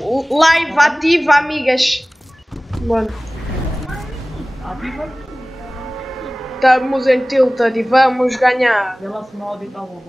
Live ativa, amigas. Ativa? Estamos em Tilted e vamos ganhar. Vê-la-se modo e tá bom,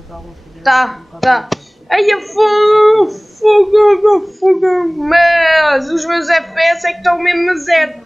e tá bom. se. Tá, tá. Ai, a fogo, fogo. Mas os meus FPS é que estão mesmo zero.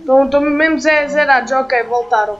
Estão, estão mesmo ze- zerados. Ok, voltaram.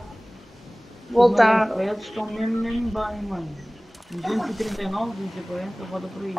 Voltaram. Eles estão mesmo, mesmo bem, mano. 239, 240, roda por aí.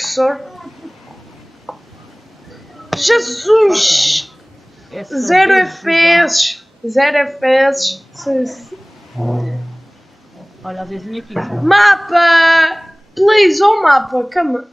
Professor. Jesus! Essa Zero FPS. Zero FPS. Olha, às vezes aqui. Mapa! Please, oh mapa, come.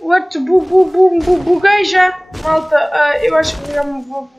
What? Bu, bu, bu, bu, buguei já. Malta, ah, eu acho que já me vou.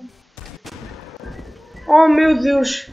Oh meu Deus.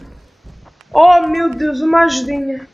Oh meu Deus, uma ajudinha.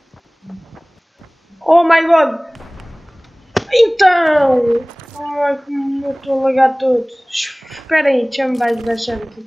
Oh my god. Então. Ai, como eu estou a lagar todo. Espera aí, deixa-me vai deixar aqui.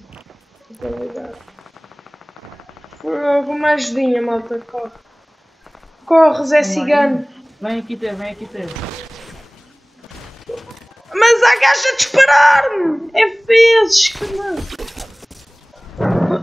Estou a lagar. Foi Uma ajudinha, malta, corre. Corre, Zé Cigano. Vem aqui ter, vem aqui ter. Mas a gaja a disparar-me! É vezes, caralho!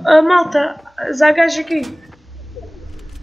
Ah, malta, a gaja aqui.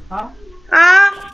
Tá? Ah!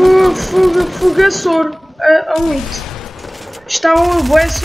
Fu- Fuga, fugaçor. A, a um hit. Está um bué.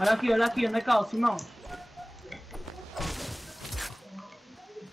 Olha aqui, olha aqui, anda cá, Simão.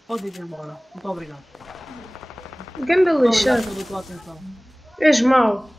Pode ir embora. Muito obrigado. Ganda lixado. És mau.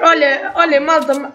Olha, olha, malta, ma-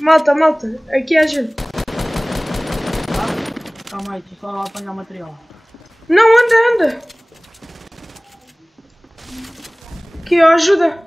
malta, malta. Aqui há gente. Tá? Calma aí, deixa eu só apanhar o material. Não, anda, anda. Ó, ajuda.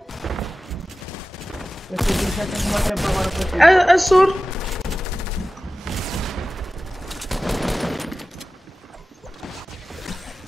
Eu sei que tenho uma agora para ti. A, a soro.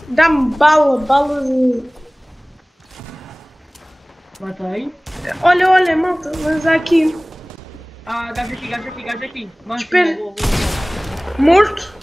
Dá-me bala, bala de... Matei. Olha, olha, malta, mas há aqui. Ah, gajo aqui, gajo aqui, gajo aqui. Espera. Morto,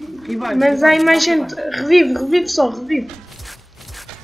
E vai. mas há vai, aí mais vai, gente. vai. Revive, revive só, revive.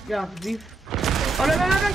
Já, vive. Olha, olha, olha.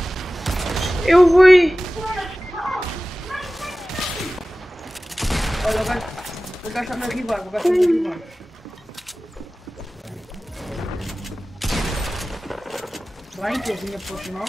Eu vou. Olha. O gajo está na rival, o gajo está na rival. Vai, que eu vinha para o final.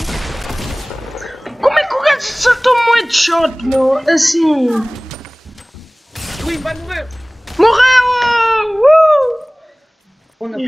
Como é que o gajo acertou um headshot, meu? Assim. Ui, vai morrer. Morreu! Uh!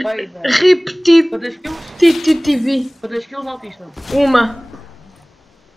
Vai, velho? Repetido. Quantas kills? TTTV. Quantas kills, autista? Uma.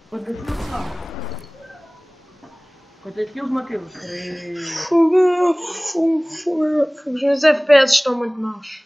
Quantas kills, não? Quantas kills, Mateus? Três. Os meus FPS estão muito maus.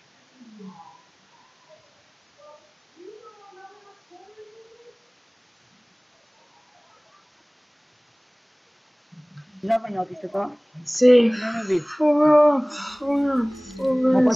Já vem, autista, tá? Sim. Não me vi.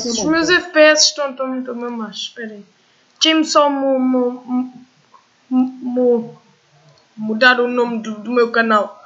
Os meus. FPS estão, estão muito maus. Espera aí. Deixa-me só mu, mu, mu- mudar o nome do, do meu canal.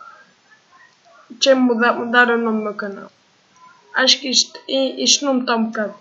Deixa-me mudar, mudar o nome do meu canal. Acho que isto, isto não está um bocado.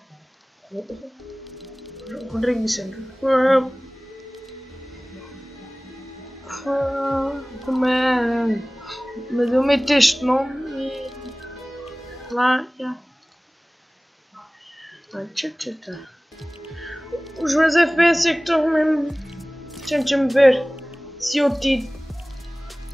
Rodrigo Vicente. Como? Mas eu meto este nome e. Lá, já. Tchá, tchá, tchá. Os meus FPS é que estão mesmo. Deixa-me ver se eu ti-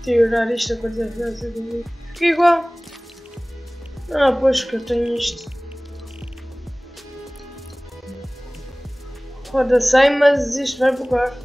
tirar isto a quantos FPS vi. Fica igual. Ah, pois que eu tenho isto. Roda 100, mas isto vai bugar.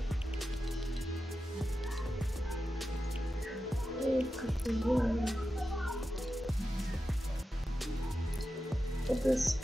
Foda-se.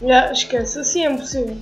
Já, esquece, assim é impossível.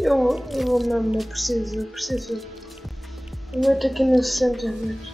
Eu, eu mesmo, eu preciso, eu preciso. Eu meto aqui no 60 metros.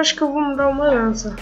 Acho que eu vou mudar uma dança.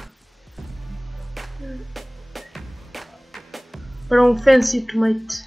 Para um fancy tomate.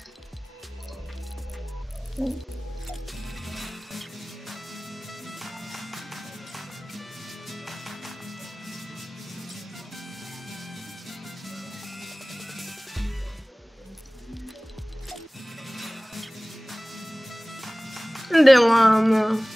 Dê lá, mano.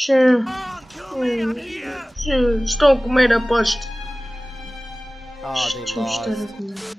Sim. Sim, Estou a comer aposto. Ah, Deixa eu estar a comer.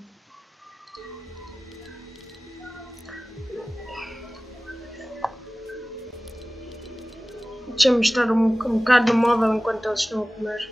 Deixa-me estar um, um bocado no móvel enquanto eles estão a comer.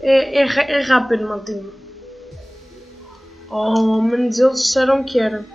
É, é, é rápido, maltinho. Oh, menos eles disseram que era.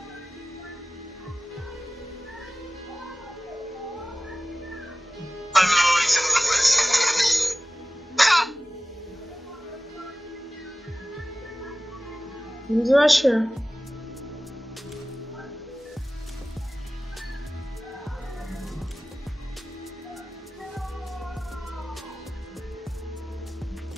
Mas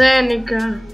eu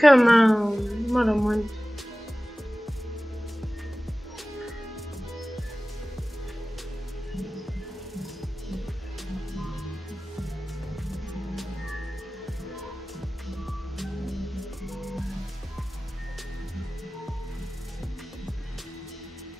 Come on, demora muito.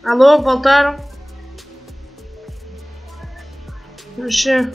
Alô, voltaram? Xe,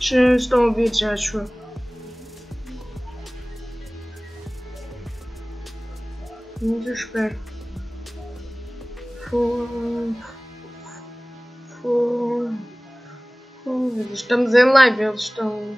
xe, estão a ouvir já, acho eu. Fo- Estamos em live, eles estão.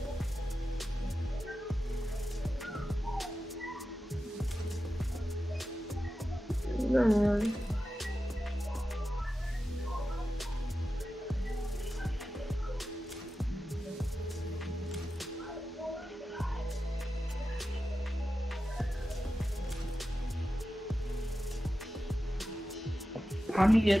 Amiga,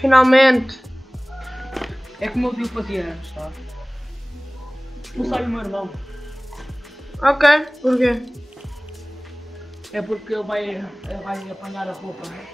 Finalmente. é como eu vi fazia antes, tá? Expulsar o meu irmão. Ok, porquê? É porque ele vai, ele vai apanhar a roupa. né?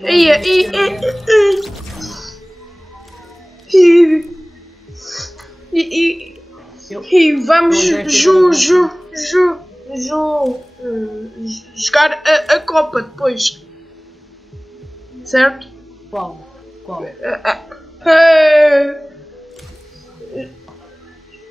E, e, e, e, vamos ju, ju, ju, ju, eh, jogar a, a Copa depois. Certo? Qual? Qual? Eh,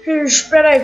eh, Espera aí,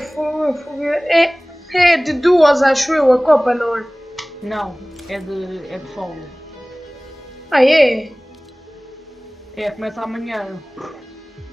é, é de duas, acho eu, a Copa, não é? Não, é de, é de solo. Ah, é? É, começa amanhã.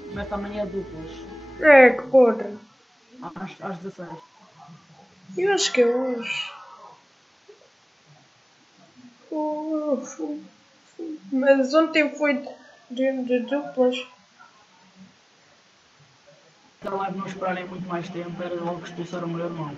Começa amanhã duplas. É, que podre. Às, às 16. Eu acho que é hoje. Oh, Mas ontem foi de, de duplas. Para lá não esperarem muito mais tempo, era logo expulsar o meu irmão.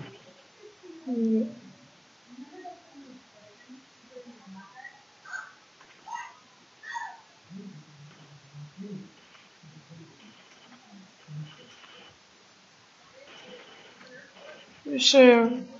Mas, eh,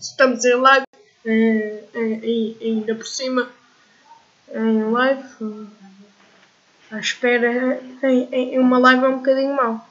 Estamos em live, eh, eh, ainda por cima, em live, à espera, em, em uma live é um bocadinho mau.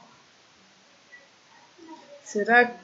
Será que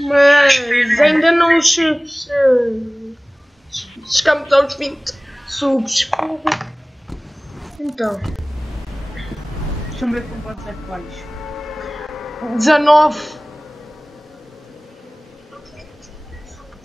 mas ainda não che- che- chegamos aos 20 subs. Então, Deixa-me ver com quantos é que vais. 19.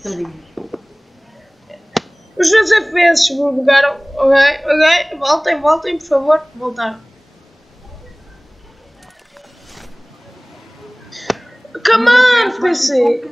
Tadinho. Os meus FPS bugaram. Ok, ok. Voltem, voltem, por favor. Voltar. Come on, PC!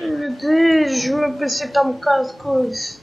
Meu Deus, o meu PC está um bocado de coisa.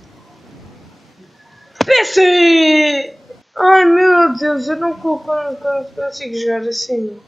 PC! Ai meu Deus, eu não co- co- co- consigo jogar assim.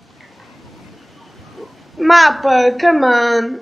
Mapa, come on.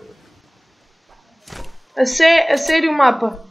A, sé a sério, mapa.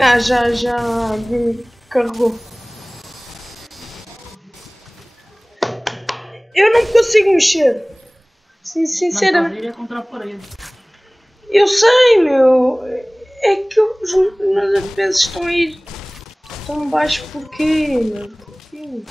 Ah, já, já me carregou. Eu não consigo mexer. Sim, sinceramente. é contra a parede. Eu sei, meu. É que os meus FPS estão a ir tão baixo porquê, meu? Porquê?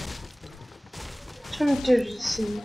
Deixa-me ter assim.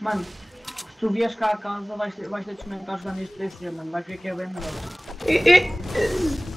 Mano, se tu vieres cá a casa, vais ter, vais ter de experimentar jogar neste PC, mano. Vais ver que é bem melhor. E- e-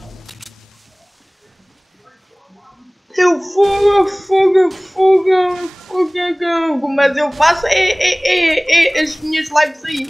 Fogo, fogo, fogo, fogo, fogo, mas eu faço é, é, é, é as minhas lives aí.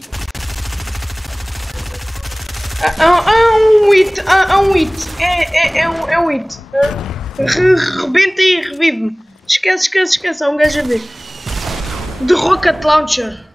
Ah, ah, ah, um hit, ah, ah, um hit, é, é, é, um, é um hit. Re- Rebenta e revive-me. Esquece, esquece, esquece, há um gajo a ver. De Rocket Launcher.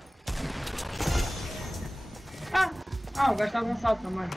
Ah, ah o gajo está avançado também.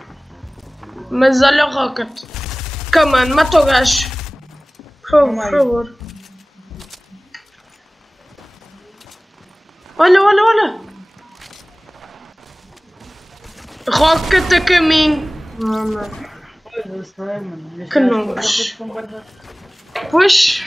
Mas olha o Rocket. Come on, mata o gajo. Por favor, por favor. Olha, olha, olha. Rocket a caminho. Mano. Pois, eu sei, mano. Que nojo. Pois.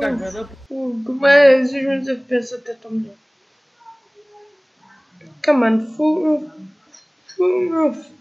Dar- Mas os meus FPS até estão melhor. Come on, fogo. Fogo.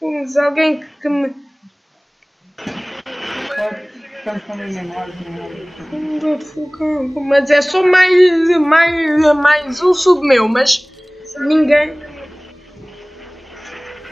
Fogo. Alguém que me. Fogo. Mas é só mais, mais, mais um sub meu, mas ninguém.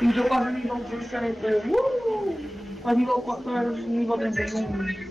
E estou quase nível 17. Uh! Quase nível 4, nível 31.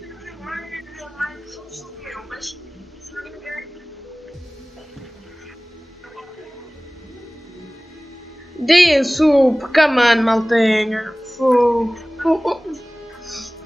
Deem sub, come on, maltenha. Fogo.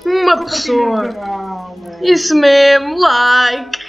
Uma pessoa. Mano. Isso mesmo, like.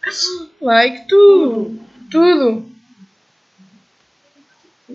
like tudo. Tudo.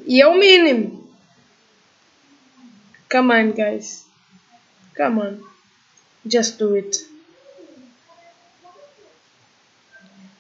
E é o mínimo. Come on, guys. Come on. Just do it.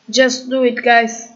Just do it, guys.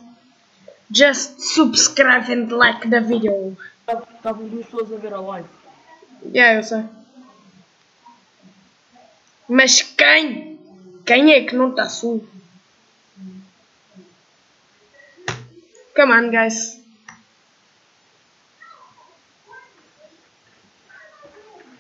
Just subscribe and like the video. Estavam duas pessoas a ver a live. Yeah, eu sei. Mas quem? Quem é que não está sul? Come on, guys.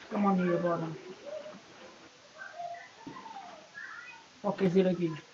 Come on here, bora. Ok, vir aqui.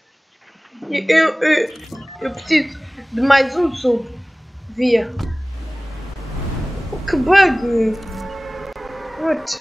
Eu, eu, eu, preciso de mais um sul. Via. Oh, que bug! What?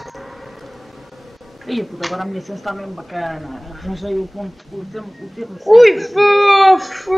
Ih, puta, agora a minha sense está mesmo bacana. Arranjei o ponto, o termo, o termo. Ui, fofo!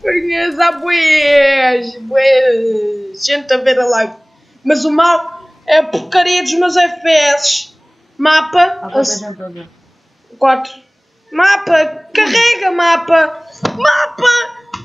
Folhas a bués! Bués! Gente a ver a live. Mas o mal é a porcaria dos meus FPS. Mapa. Há quanta gente a ver? 4. Mapa! Carrega mapa! Mapa!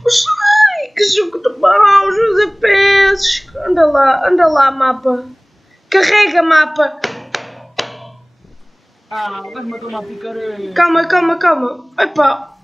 Os ai, que jogo de mau! Os FPS! Anda lá, anda lá, mapa! Carrega mapa! Ah, gajo matou uma picareta. Calma, calma, calma! Epá!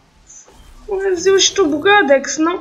Mas eu estou bugado, é que senão.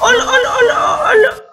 Olha, olha, olha, olha!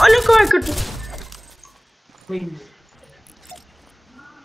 Olha como é que eu estou.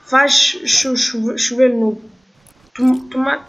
Faz cho chover, chover no. Tom, tomate.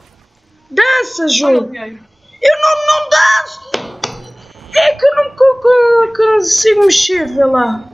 Dança, Olha o jogo! gajo. Eu não, não danço! É que eu não co- co- consigo mexer, vê lá.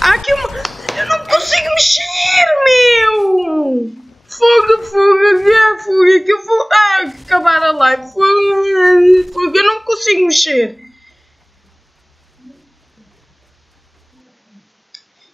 Há aqui uma. Eu não consigo mexer, meu! Fogo, fogo, é fogo, que eu vou. Ah, acabar a live. Fogo, fogo, eu não consigo mexer.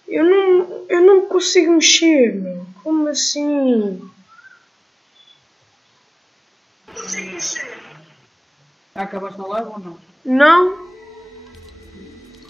Eu não, eu não consigo mexer, meu. Como assim? Acabaste a live ou não? Não?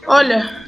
Olha.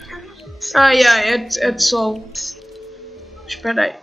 Ai ai, é, de- é de sol. Espera aí.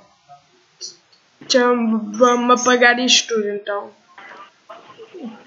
Então vamos apagar isto tudo então.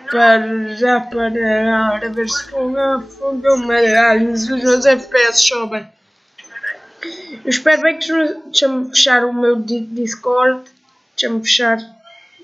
Para já para ora, ver se fogo, fogo, mas os meus FPS sobem. Eu espero bem que deixa-me fechar o meu di- Discord. Deixa-me fechar.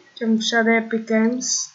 Deixa-me fechar a Epic Games.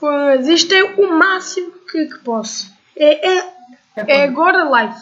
Mas isto é o máximo que, que posso. É, é, é agora live.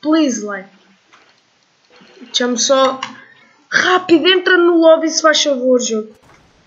Please live. Deixa-me só. Rápido, entra no lobby se faz favor, jogo.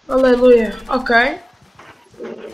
Aleluia. Ok.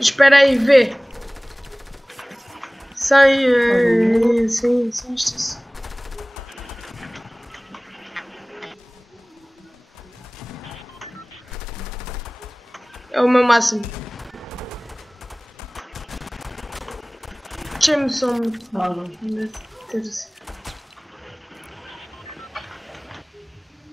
Espera aí, vê. Sem. eh, sim, sim, isto sim. É o meu máximo. Deixa-me só Nada. ter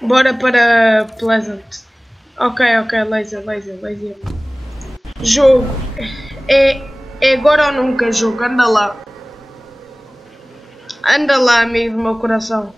Bora para Pleasant. Ok, ok, laser, laser, laser. Jogo. É, é agora ou nunca, jogo. Anda lá. Anda lá, amigo do meu coração.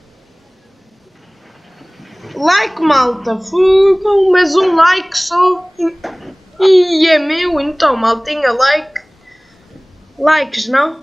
Like, malta. Fogo, mas um like só. E é meu, então, maltinha, like. Likes, não?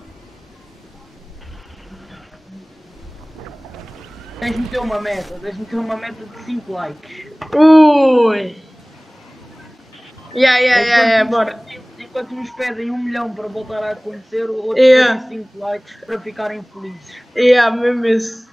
Tens de meter uma meta, tens de meter uma meta de 5 likes. Ui. Yeah, yeah, yeah, yeah, bora. Enquanto nos pedem um milhão para voltar a acontecer, outros Yeah. pedem 5 likes para ficarem felizes. Yeah, mesmo isso.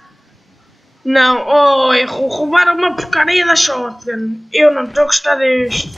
Não, oh, rou- roubaram uma porcaria da shotgun. Eu não estou a gostar disto.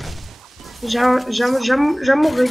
Já, já, já, já morri.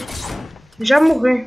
Já morri.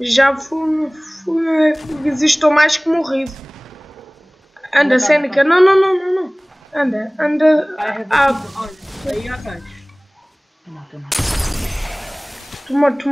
Já fui, fui, estou mais que morrido. Anda, Seneca. Não, não, não, não, não. Anda, anda. Ah, aí gajos. Mata, mata. Tu, ma- tu,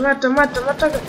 mata, mata, mata.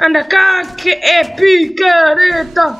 Anda cá, que é picareta.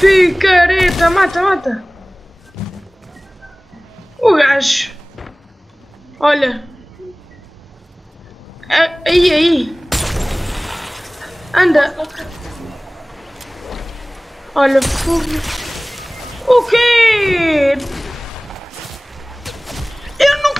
Picareta, mata, mata. O gajo. Olha. É- Aí, aí. Anda. Olha, fogo. O quê?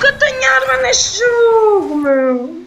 Eu nunca tenho arma neste jogo, meu.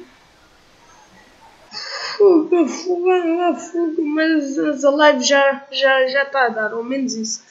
Fuga, fuga, fuga, mas a live já está já, já tá a dar, ao menos isso.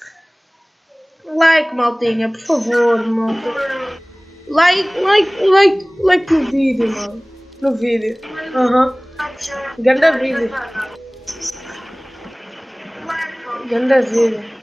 Like, maltinha, por favor, malta. Like, like, like, like no vídeo, mano. no vídeo. Aham. Ganda vídeo. Ganda vídeo.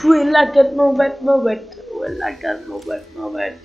Fui lá que não vai mover. Fui lá que não vai mover.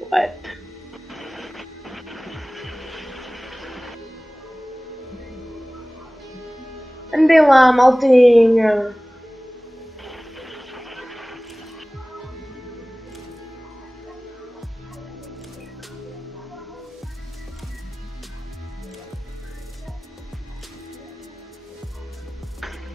Mover. Andem lá, maltinha.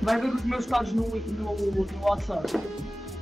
Vai ver os meus dados no, no, no WhatsApp.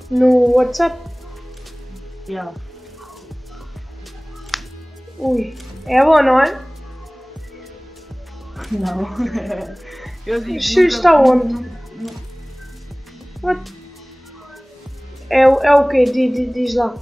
No WhatsApp. Yeah. Ui, é bom, não é? Não. Eu digo. Isso nunca- está onde? What? É, o- é o que? Diz, diz, diz lá.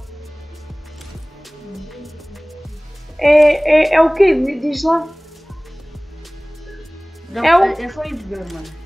É, é, é o que? Diz lá. Não, É o- é, só ir ver, mano.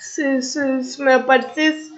Se, se, se me aparecesse,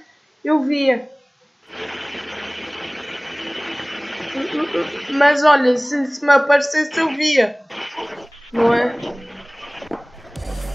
eu via. Mas olha, se, se me aparecesse, eu via. Não é?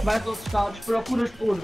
Vais aos estados, procuras por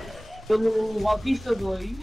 pelo Autista 2.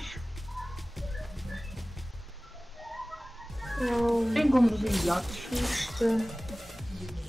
Hum, Tem como os imediatos.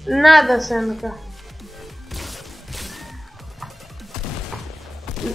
Nada, Seneca.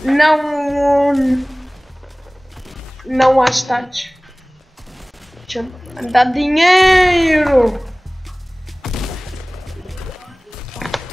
Não. Não há status. Deixa-me mandar dinheiro.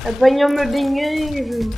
Apanha o meu dinheiro.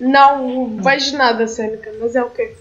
Não vejo nada, Seneca, mas é o quê?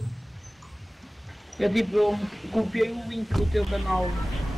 Eu tipo, eu copiei o link do teu canal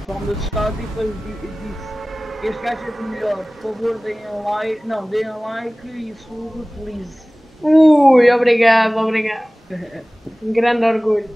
para o meu estado e depois di- disse este gajo é o melhor, por favor deem um like, não, deem um like e sub, please. Ui, obrigado, obrigado. Um grande orgulho.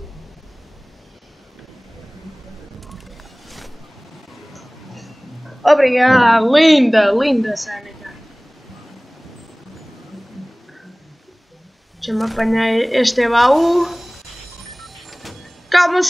Obrigado, linda, linda, Sêneca. Deixa-me apanhar este baú. Calma,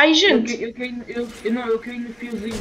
há Eu, gente. eu, no- eu, eu, não, eu caí no fiozinho.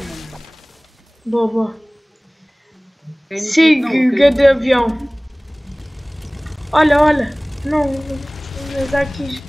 Boa, boa. Não, eu caí- de avião. Olha, olha. Não, não, mas aqui.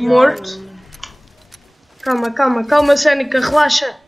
Morto. Calma, calma, calma, Sêneca, relaxa.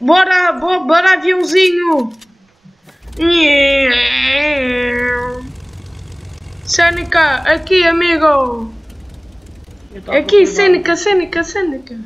Bora, bo- bora aviãozinho. Sêneca, aqui, amigo. Aqui. Sêneca, Sêneca, Sêneca.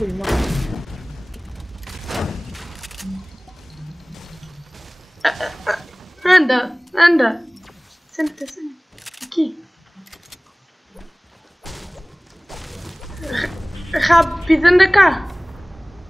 Ui, mano. Anda, anda. Senta, senta. Aqui. Rápido, anda cá.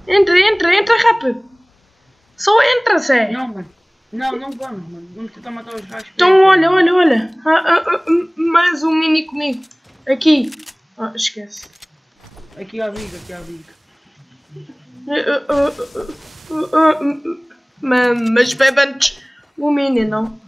Entra, entra, entra rápido. Só entra, Zé. Não, mano. Não, não vamos, mano. Vamos tentar matar os gajos. Então olha, olha, olha. Ah, ah, ah, mais um mini comigo. Aqui. Ah, esquece. Aqui há biga, aqui há biga. Ah, ah, ah, ah, ma- Mas bebe antes o mini, não?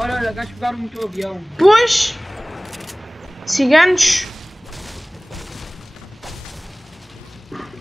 Olha, olha, gajos pegaram o teu avião. Pois. Ciganos.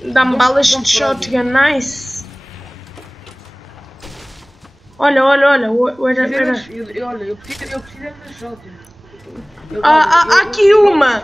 Dá-me balas de shotgun, nice. Olha, olha, olha. Olha, olha. Eu- Olha, eu preciso, eu preciso da shotgun. Eu- Ah, ah, eu- eu- aqui uma.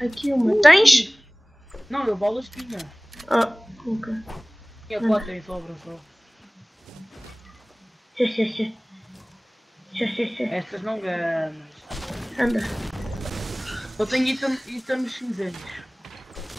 aqui uma. Tens? Não, eu balas tinha. Ah, ok. Tinha quatro em sobra só. Estas não ganas. Anda. Eu tenho item, itens cinzentos.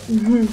Uhum.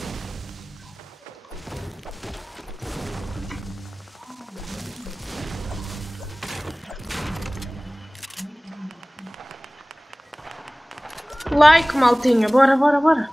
Like, maltinha. Bora, bora, bora.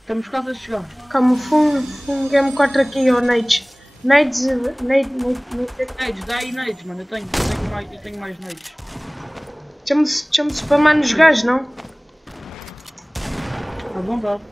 Estamos quase a chegar. Calma, foi um game 4 aqui, ó, Nades. Nades, Nades, Nades, Nades. Nades, dá aí nades, mano. Eu tenho, eu tenho mais, eu tenho mais nades. Chama-se chama spamar nos gajos, não? À vontade.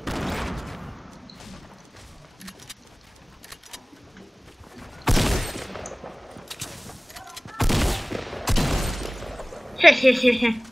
Hehehehe.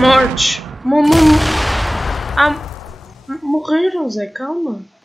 Mortes. Mo, mo, ah, morreram, Zé, calma.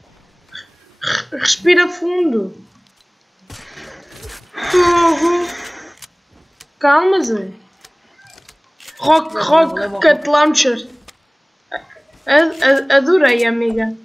Re- Respira fundo. Uhum. Calma, Zé. Rock, rock, cut launcher. A- a- Adorei, amiga.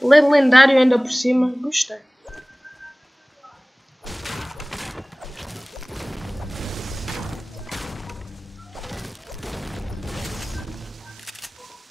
Ler lendário ainda por cima. Gostei.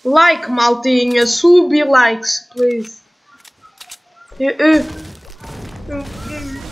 Like, maltinha. Sub e likes, please. Eu- eu-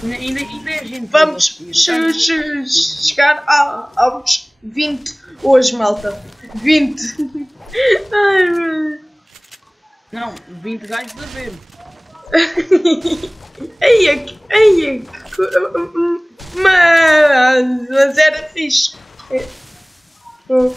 Ainda, ainda, é gente. Vamos chegar a- aos 20 hoje, malta. 20. Ai. Não, 20 gajos a ver. Que- eia, que- mas, mas era fixe. É. Oh.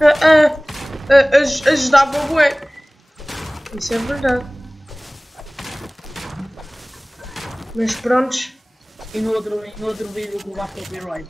Ah, ah, ah, aj- ajudava o bué. Isso é verdade. Mas prontos. E no outro, e no outro vídeo que levaste copyright.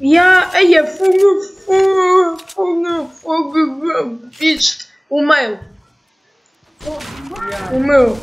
E a eia, fogo, fogo, fogo, fogo, viste o meu, Yeah. o meu. Meu.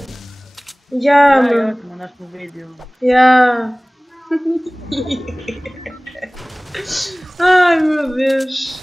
yeah, que mandaste vídeo. Ya. Ai meu Deus.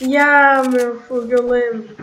Ya, meu fogo, eu lembro.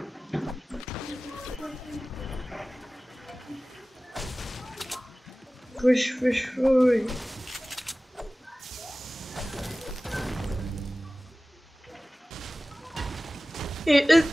E, e,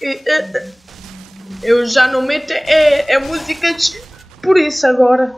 e, eu já não meto é, é músicas por isso agora.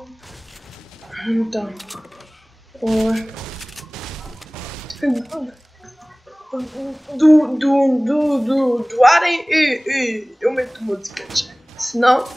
Então. Ora. Do, do, do, do, do ar e, e, eu meto músicas. Senão.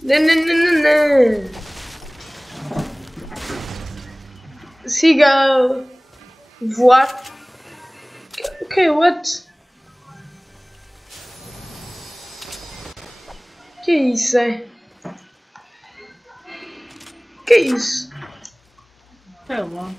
Não, não, não, não. Siga voar. Ok, what? Que isso é? Que isso? Sei lá.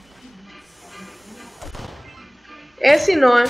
É assim, não é?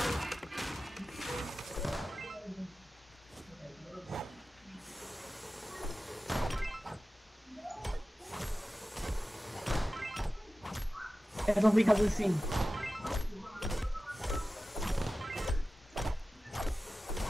É só ficar assim.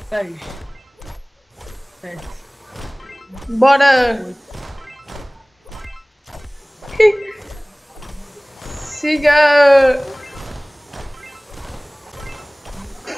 Seis. Sete. Bora! Siga!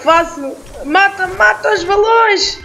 Fácil! Mata, mata os balões!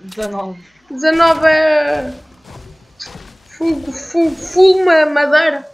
19. 19 é. Fogo, fogo, full ma- madeira!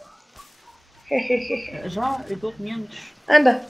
Já? Eu estou 500. Anda!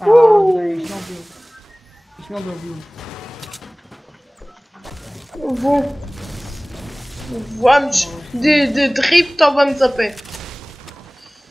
Ah, Uh. Isto não deu. Isto não deu. Eu vou. Vamos de, de, de rift ou vamos a pé?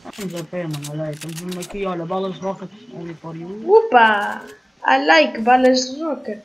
Vamos a pé, mano. Olha aí, estamos aqui. Olha, balas rocket only for you. Opa! I like balas rocket.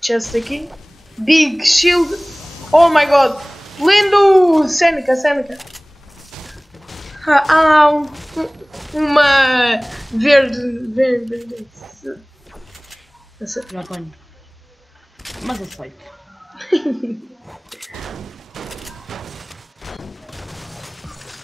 Chest aqui. Big shield. Oh my god! Lindo! Seneca, Seneca. Ah, ah, um- uma verde, verde, Já tenho. Mas aceito.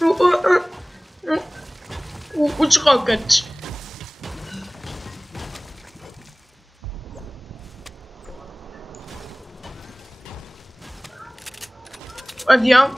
O- o- o- o- Os rockets. Avião.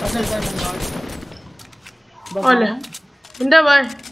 Vocês vão mandar. Olha, ainda bem.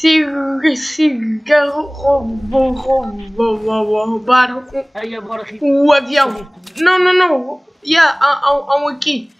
Siga, siga, roubou, roubou, roubar o, Aí agora Rita. o avião. Não, não, não. Yeah, há, há, há um aqui.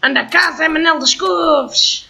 Anda cá, Zé Manel das Couves.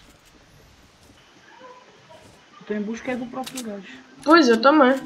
Estou em busca é do próprio gajo. Pois, eu também.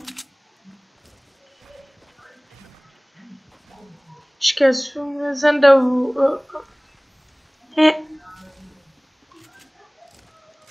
Esquece, mas anda o... É...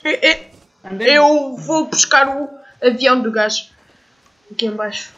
É, é... Eu vou buscar o avião do gajo. Aqui em baixo.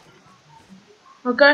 Ok?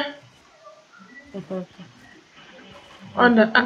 Anda, ah,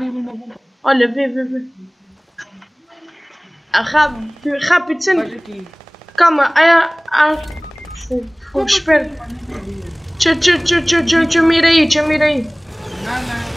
olha, vê, vê, vê. Ah, rápido, rápido, aqui. Calma, ah, ah, fogo, fogo, espera. Tchau, tchau, tchau, tchau, tchau, tchau, mira aí, tchau, mira aí. Não, não.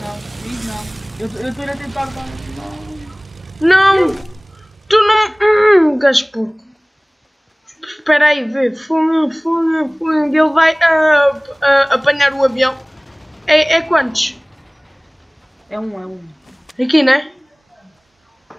Não. Não. Eu estou a tentar. Não. Não! Tu não. Hum, gajo porco. Espera aí, vê. Ele vai ah, ah, apanhar o avião. É, é quantos? É um, é um. Aqui, né?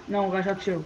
Não, o gajo já desceu.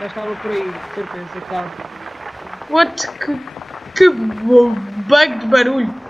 Já estava por aí, certeza, claro. What? Que, que bug de barulho.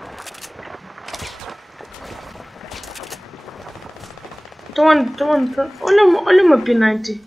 Onde? Tão- Olha, uma- olha uma P90.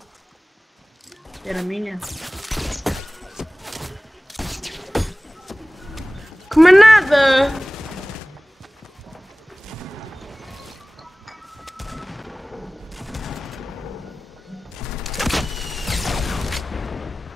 Era minha. Que manada!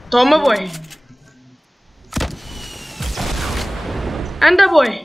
Toma, boi. Anda, boi.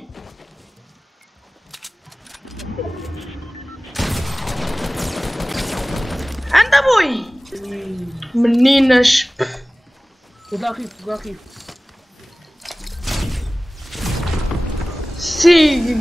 Anda, boi. Meninas. Usa rifle, usa rifle.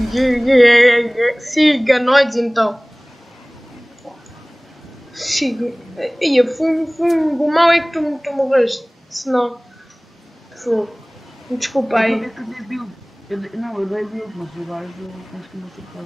Siga, siga nós então. Siga. Ia, fumo, fumo. O mal é que tu, tu morreste. Senão. Fogo. Desculpa Eu aí. eu. Eu dei- Não, eu dei build, mas gajo acho que não acertou.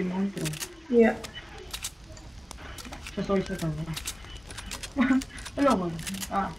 she monitoring? Yeah. É always second one. Hello, mano. Ah.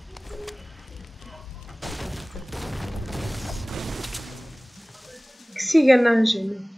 Que ciganagem.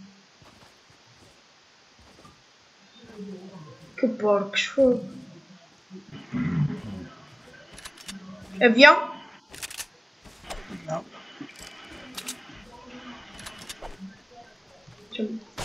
Que porcos fogo. Avião?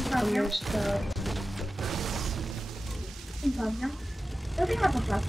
Deixa-me deixa-me estar. Então, né? Eu tenho uma palavra.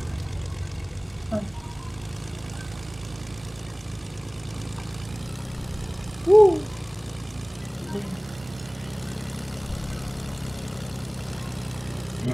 Uh!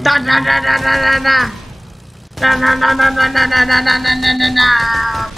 Da da da da da da da. Da da da da da da da da da da da da da.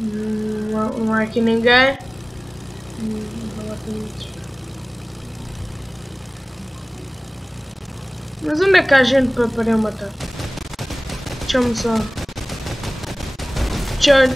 Hum, Não não há aqui ninguém. Hum, não há muitos. Mas onde é que há gente para para eu matar? Deixa-me só. Deixa,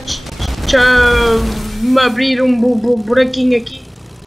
deixa-me abrir um bu, bu, buraquinho aqui.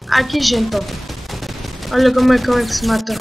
Há aqui gente, ó. Olha como é, como é que se mata.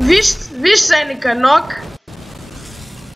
Viste? Viste, Zenica Knock?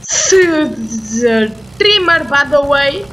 Streamer, by the way.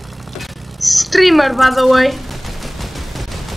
Streamer, by the way.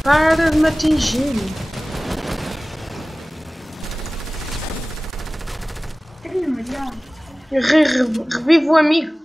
Para de me atingir. Três milhões. Re, re, revivo o amigo.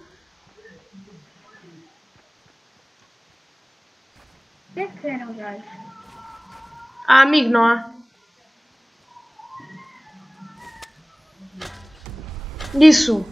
O que é que era o gajo? Há amigo, não há? Isso.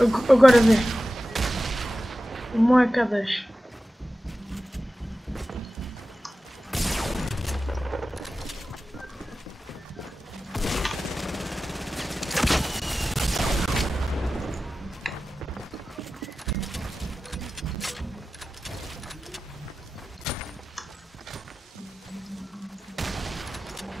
Ag- Agora vê. Moecadas.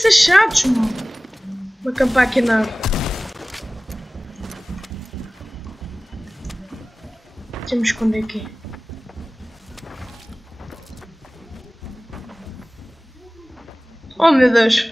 De ser chatos, mano. Vou acampar aqui na água. Deixa-me esconder aqui. Oh meu Deus.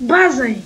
Basem!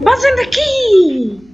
Basem daqui!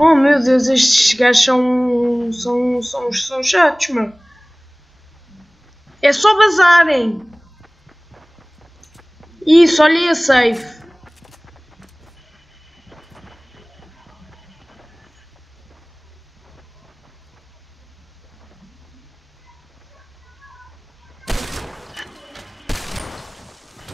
Oh meu Deus, estes gajos são. são. são, são chatos. É só bazarem! Isso, olha a safe.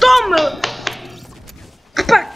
Toma! Pá!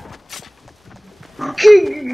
Que,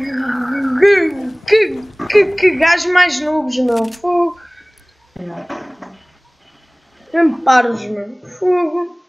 que, que, que gajo mais noobs, meu. Fogo. Mesmo paros, meu. Fogo.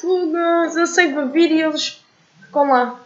Fogo. Eu sei beber e eles ficam lá.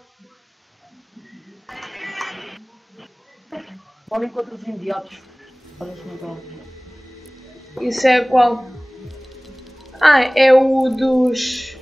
Podem contra os imediatos. Isso é qual? Ah, é o dos.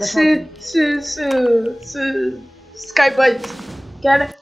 Se. Se. Se. Se. Skybait. Quer?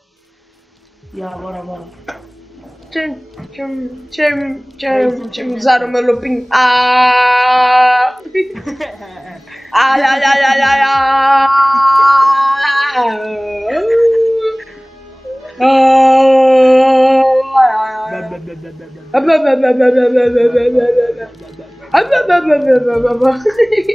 Agora, agora. Deixa- Deixa-me usar o meu lupinho. Ah! Ai, ai, ai, ai, ai,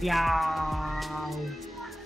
Miau.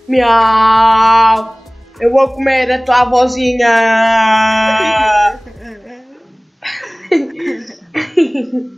Miau! Eu vou comer a tua avózinha!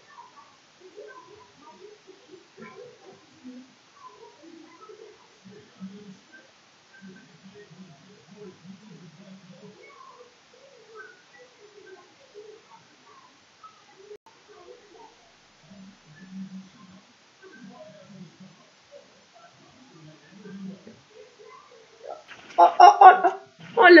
Oh, oh, oh, olha,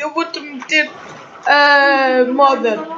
eu vou-te meter a moda.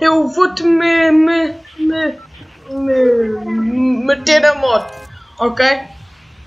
Eu vou-te me, me, me, me, meter a moto, ok?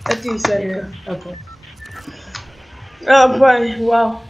A ti, sério. Ok. Ah, bem, uau.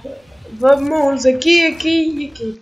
Vamos aqui, aqui e aqui.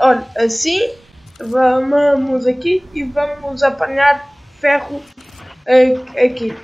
Olha, assim, vamos aqui e vamos apanhar ferro aqui.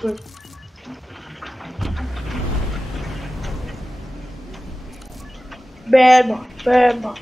Beba, beba.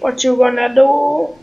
What you gonna do?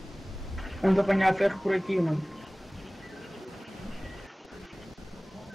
Vamos apanhar ferro por aqui, mano.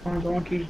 Vamos então aqui.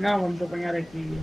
Não, vamos apanhar aqui.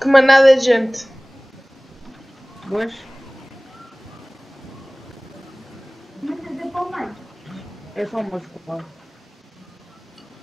Que manada de gente. Dois? For mais. É só uma escola.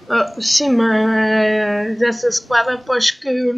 Ah, sim, mas essa esquadra pois que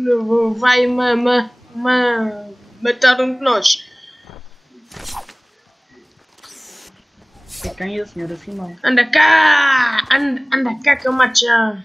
vai ma, ma, ma, matar um de nós. É quem é a senhora Simão? Anda cá! Anda, anda cá que eu mato já.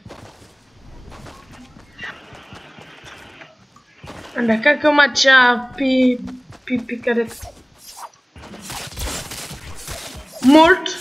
Anda cá que eu mato já, pi, pi, picareta. Morto.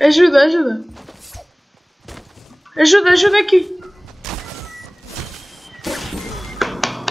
Ajuda, ajuda. Ajuda, ajuda aqui.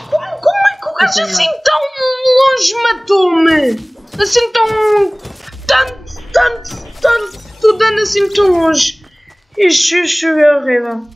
Como, como é que o gajo assim tão longe matou-me? Assim tão. tanto, tanto, tanto. Tô dando assim tão longe. Isto, isto é horrível.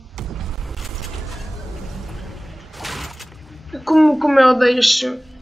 Como, como eu odeio isto.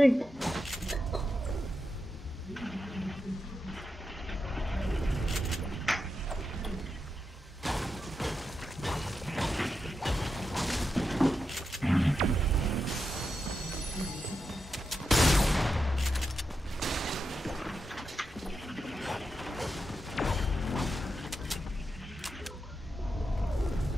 Como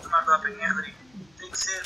tomar doping, hein, Rodrigo? Tem que ser,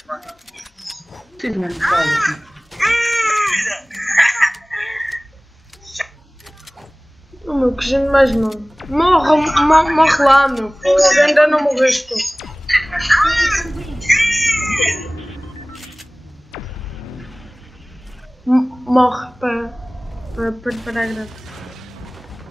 mesmo de calma. Oh, meu, que gente mais mal. Morre, mo- morre lá, meu. Ainda não morreste Morre para, para, para, para a.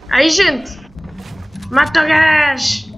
Aí, gente! Mata o gás!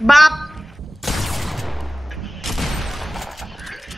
Bap!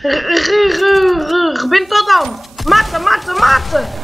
Re- re- re- re- Rebenta o down! Mata, mata, mata!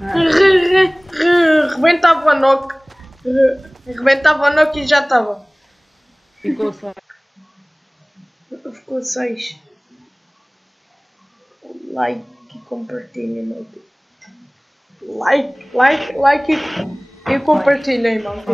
Re- Rebentava o knock. Re- Rebentava o knock e já estava. Ficou só. Ficou 6. Like e compartilhem, malta. Like, like, like e, e compartilhem, malta.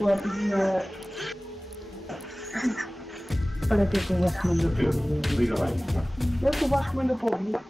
Olha o que é que o Vasco manda para o Liga lá. É o que o Vasco manda para o vídeo.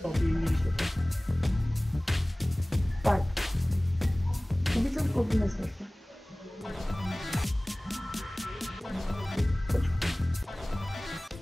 Só vi isto. Pai. O vídeo ficou aqui na sexta.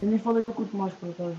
Eu nem falei que eu curto mais por acaso.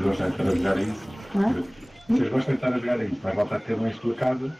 Vocês gostam de estar a jogar isso? Hã? Vocês gostam de estar a jogar isso? Vai voltar a ter um em sua casa.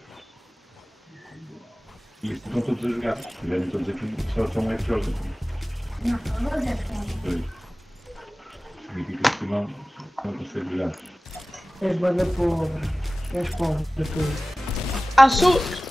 E estão todos a jogar. Se estiverem todos aqui, só são um é que jogam. Pois. Significa que não, não consegue jogar. És bada pobre. És pobre para tudo. Assunto.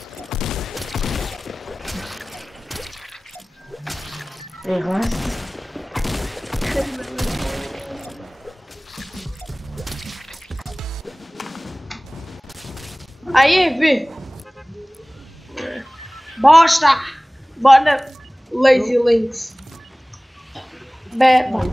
Erraste? Aí, vê. Bosta! Bora, Lazy Links. Bad boy.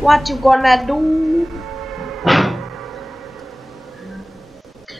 What you gonna do?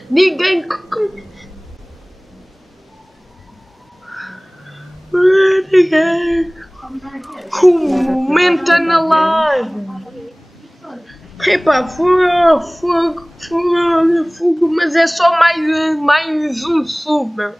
Ninguém. Ninguém. Comenta na live. Epá, fogo, fogo, fogo, mas é só mais, mais um sub, meu.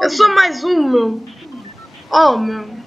É só mais um, meu. Oh, meu.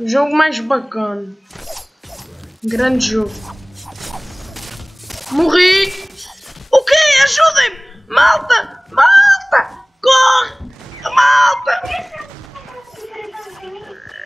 Jogo mais bacana. Grande jogo. Morri. O quê? Ajudem-me. Malta, malta. Corre. Malta.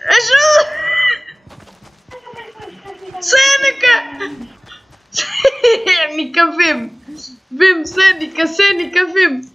Ajuda. Sêneca! Sêneca, vê-me! Vê-me, Sêneca, Sêneca, vê-me!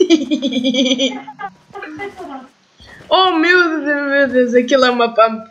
oh meu Deus, meu Deus, aquilo é uma pump!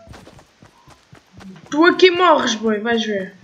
Tu aqui morres, boi, vais ver.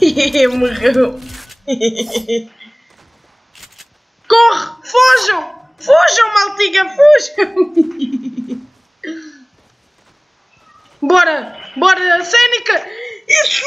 Morreu! Corre! Fujam! Fujam, maltiga! Fujam! bora! Bora, Sêneca! Isso!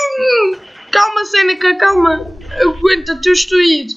Calma, Sêneca, calma! Aguenta-te, eu estou a ir!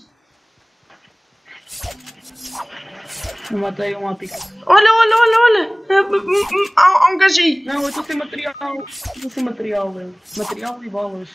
Eu matei um ápico. Olha, olha, olha, olha! Ah, hum, hum, Há, há um gajo aí! Não, eu estou sem material. Estou sem material, velho. Material e bolas.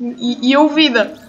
E, e eu vida!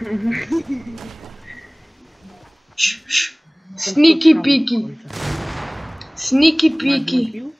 Sneaky peeky! Sneaky peeky!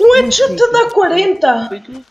Um headshot dá 40! Foi tu?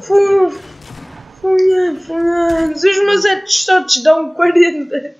Foi, foi, foi, os meus headshots dão 40.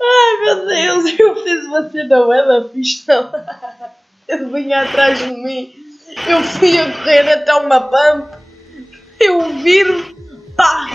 Ai meu Deus, eu fiz uma cena bué fixe não. Ele vinha atrás de mim. Eu fui a correr até uma pump. Eu viro, Pá!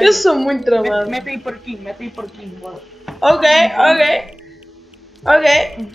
Eu sou muito Mete, tramado. mete aí parquinho, mete aí parquinho. bora. Ok, ok. Ok.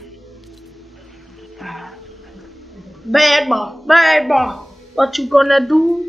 Bad boy, bad boy. What you gonna do?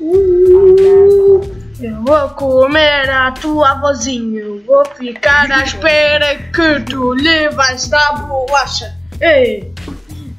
Uh, eu vou comer a tua avózinha. Vou ficar à espera que tu lhe vais dar bolacha. Ei,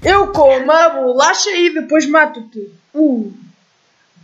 eu como a bolacha e depois mato-te. Uh,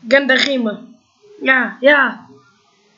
ganda rima. Ya, ya.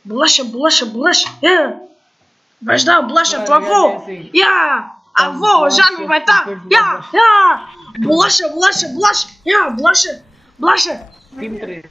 Bolacha, bolacha, bolacha. Ya. Vais dar bolacha à tua Olha, avó? é assim. Ya! A avó já não vai estar! Ya! Ya! Bolacha, bolacha, bolacha! Ya! Bolacha! Bolacha! Time 3.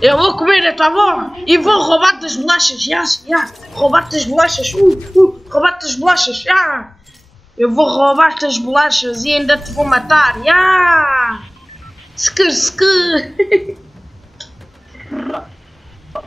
Eu vou comer a tua avó e vou roubar-te as bolachas! Ya! Ya! Roubar-te as bolachas! Uh! Uh! Roubar-te as bolachas! Ya! Eu vou roubar-te as bolachas e ainda te vou matar! Ya! Skr, skr!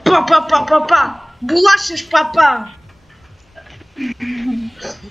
Pá, pá, pá, pá, pá! Bolachas, papá!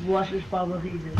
Bolachas para a barriga.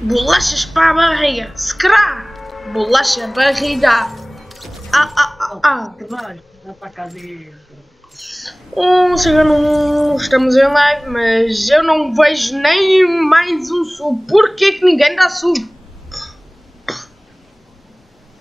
Bolachas para a barriga. Scrá! Bolacha barriga. Ah, ah, ah, ah. Que vais? Já está cá dentro. Um segundo, estamos em live, mas eu não vejo nem mais um sub. Porquê que ninguém dá sub?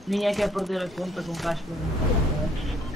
Ninguém quer perder a conta com casca.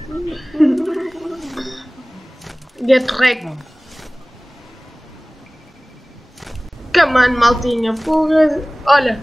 Get wreck. Come on, maltinha. Porra. Olha.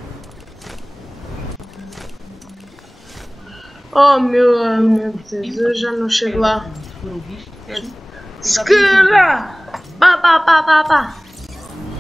Oh meu, meu Deus, eu já não chego lá. Se for o visto. Skra! Pá, pá, pá, pá, pá.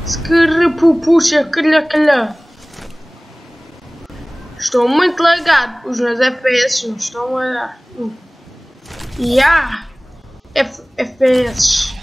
Skra, pupuxa, calha, calha. Estou muito lagado. Os meus FPS não estão a... Ya! F FPS.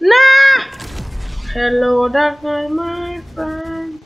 Nah! Hello, darkness, my friend.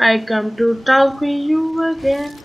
I come to talk with you again.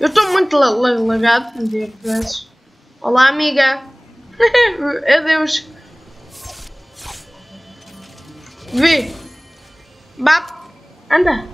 Eu estou muito la la lagado FPS. Olá, amiga. Adeus. Vê. Bap. Anda.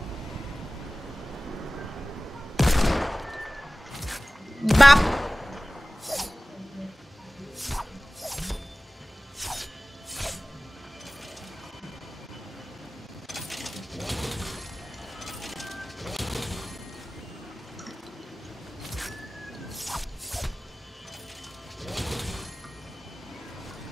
Bap.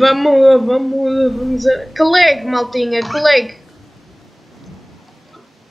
Vamos, vamos, vamos. A... Que leg, maltinha, que leg.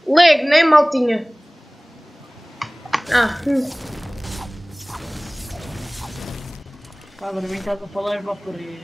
Leg, nem maltinha. Ah, hum. Pá, agora vem estás a falar para correr.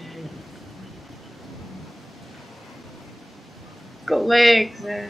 que leg, Zé.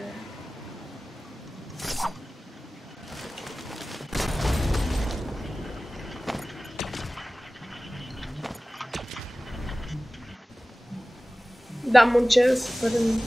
Dá-me um chance para mim.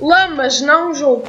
Lamas, não jogo.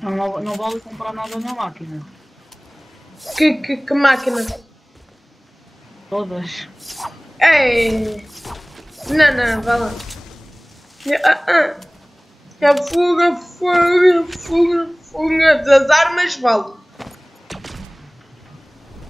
Não, não, não vale comprar nada na máquina. Que, que, que máquina? Todas. Ei! Não, não, vai lá. Ah, ah. É fuga, fuga, fuga, fuga. Das armas vale.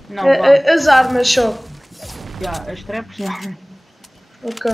Não, A- vale. a- As armas só. Já, as traps já. Ok.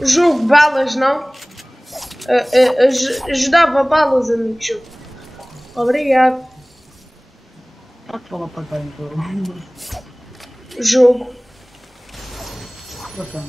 Jogo balas, não? Aj- ajudava balas, amigo jogo. Obrigado. Pode falar para cá então. Jogo. Bacana.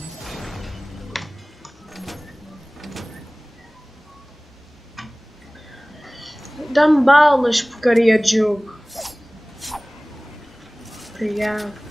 Dá-me balas, porcaria de jogo. Obrigado.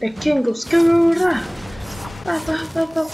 The king of tá, tá, tá.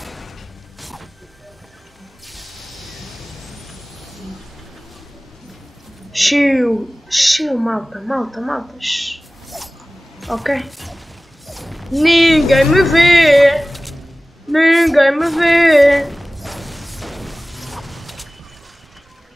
Chill, chill, malta, malta, malta. Ok. Ninguém me vê. Ninguém me vê.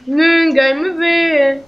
Ninguém me vê.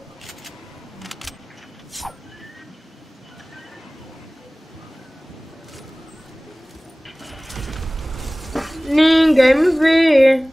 Ninguém me vê.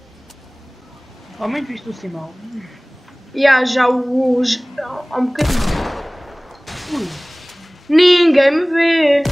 Realmente viste o sinal. E há já o. os- Há um bocadinho. Ui, Ninguém me vê.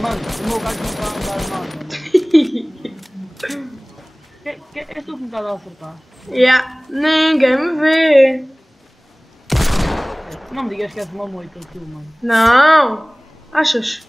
mano, o meu gajo não está a andar mano. Que, que, és tu que me estás a acertar? Yeah. Ninguém me vê. Não me digas que és uma moita aquilo, mano. Não. Achas?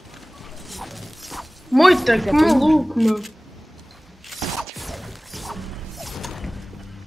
Moita, que maluco, meu.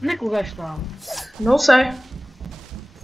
Onde é que o gajo está? Não sei.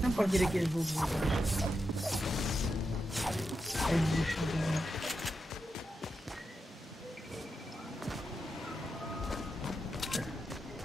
Não partir aqui as luzes. É.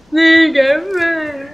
Ninguém vê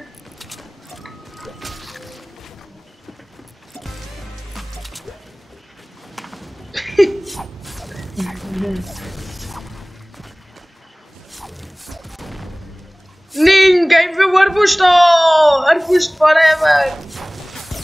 Arbusto forever!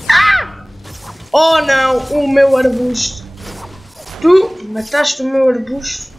Ah! Oh não, o meu arbusto! Tu mataste o meu arbusto?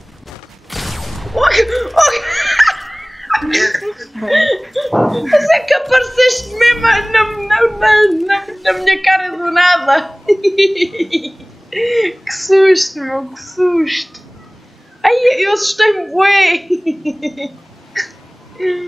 Ok, ok. Mas é que apareceste mesmo na, na, na, na, na minha cara do nada! Que susto, meu, que susto! Ai, eu assustei-me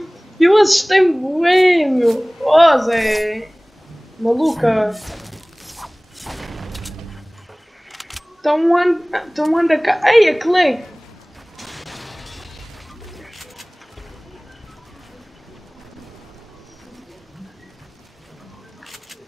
bué! Eu assustei-me bué, meu! Oh, Zé! Maluca! Então anda, então anda cá. Ei, a Clay!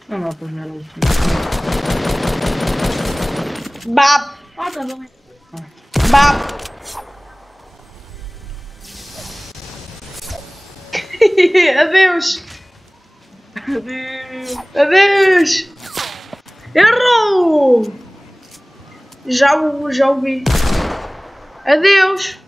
Não dá para ver ali. Bap! Ah, tá bem. Bap! Adeus! Adeus. Adeus! Errou! Já o, já o vi. Adeus!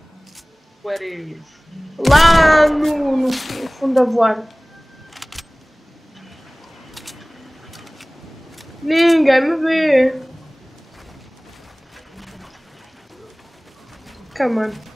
Lá no, no fundo a voar. Ninguém me vê. Come on.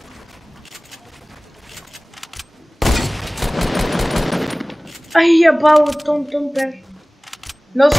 Ai, a bala tão, tão perto. Não se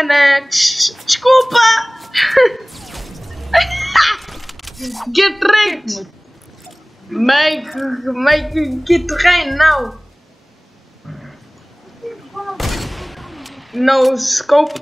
que eu errei? Tananana. Des- Desculpa! Get wrecked! Make, make, get rain now! No scope.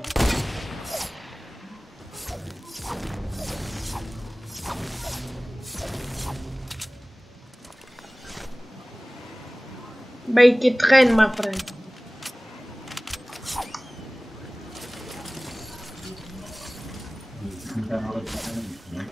Make it rain, my friend. Não tá na hora de fazer isso, né?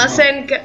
Olá, Seneca.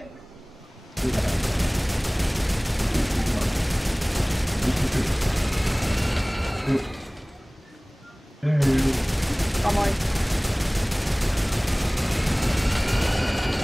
Calma aí.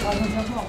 Vai, vai, vai,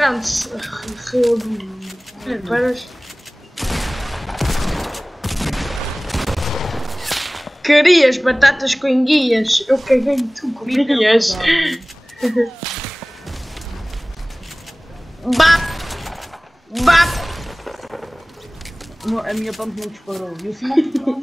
vai. É o meu é grande. Paras. Querias batatas com enguias? Eu caguei tu comias. Bap! Bap! Não, A minha pump não disparou. E o Simão disparou.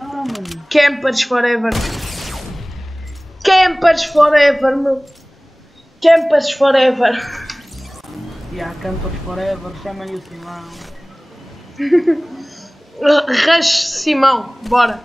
Ah, mano. Campers forever. Campers forever, meu. Campers forever. E há Campers Forever, chamem o Simão. Rush Simão, bora.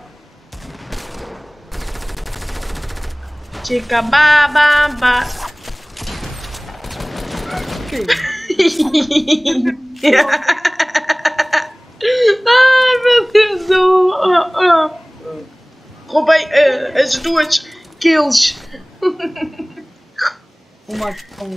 Chica ba ba ba. Ai meu Deus, eu, ah, ah. roubei ah, as duas kills. Uma um,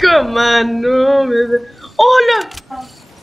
Come on, oh, meu Deus. Olha!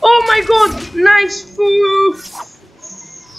Oh my god! Nice! Fogo!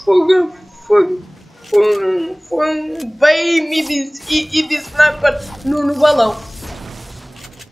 Fogo! Fogo! Fogo! Fogo! Bem, me disse! E, e disse sniper no, no balão.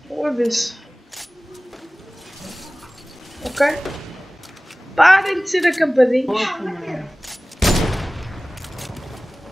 Foda-se. Ok? Parem de ser acampadinhos. poço, mano.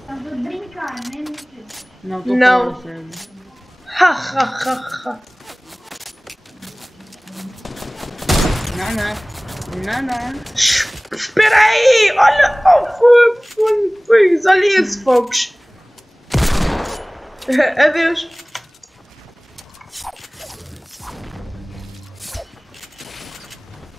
Estás a brincar, né? Não, estou Não. Ha ha ha ha. Não, não. Espera aí! Olha! Oh, foi, foi, foi! Olha esse, fogos! Adeus!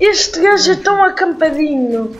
Este gajo é tão acampadinho!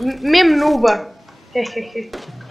M- Mesmo nuba!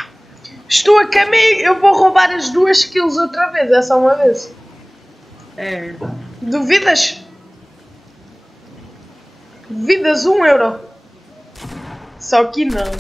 Estou a caminho! Eu vou roubar as duas kills outra vez, é só uma vez! É. Duvidas? Duvidas um euro? Só que não.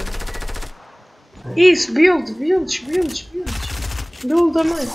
Isso, build, builds, builds, builds. Build também. Assim.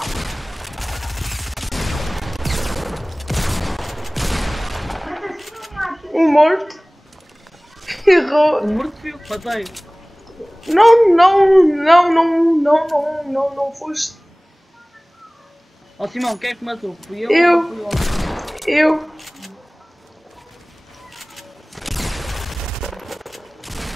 Um morto. Errou. Um morto fio, patei. Não, não, não, não, não, não, não, não foste. Ó Simão, quem é que matou? Fui eu? Eu. o- Eu.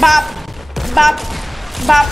Bap, bap, bap.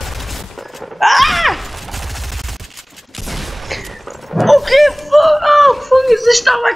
Ah! O que foi? Oh, foi isso, estava a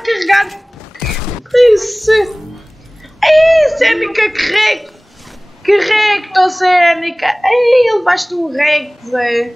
Sênica. Ai, levaste um recto, Zé.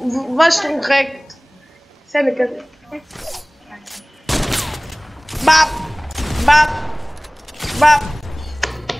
Levaste um recto. Sênica. Bap, bap, bap.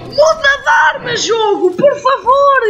Muda de arma, jogo, por favor.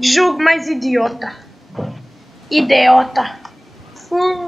Jogo mais idiota. Idiota. Fu- fu- fu-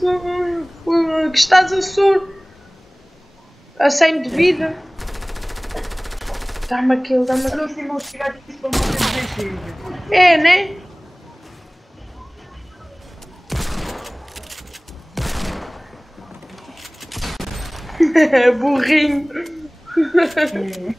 Que estás a sur. A 100 de vida. Dá-me aquilo, dá-me aquilo. Olha o Simão chegar aqui para. É, né? Burrinho.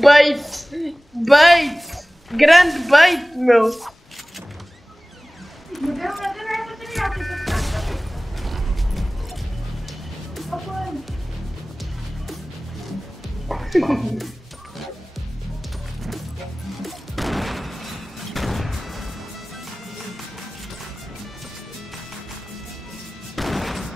bait. Bait. Grande bait, meu.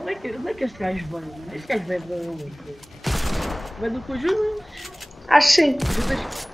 Onde é que, onde é que este gajo vai? Este gajo vai do. Vai do o Judas. Acho sim. Judas.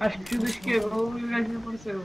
Acho que o Judas quebrou e o gajo apareceu.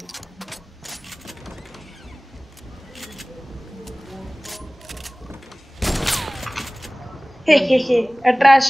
Hehehe. Atrás.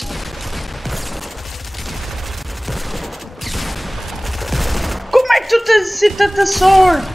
Como é que tu tens assim tanta sorte?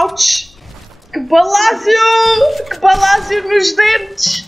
Ouch! Que balásio! Que balásio nos dentes!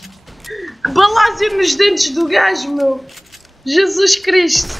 Que balásio nos dentes do gajo, meu! Jesus Cristo!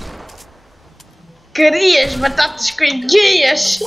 Querias batatas com enguias!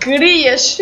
Querias.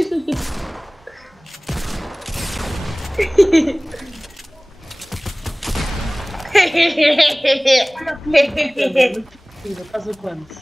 Estás a quantos?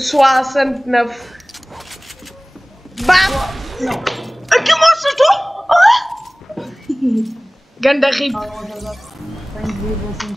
Soaçante na. Bah! Não. Aquilo acertou! Ah! Ganda rip. Tenho vida sem.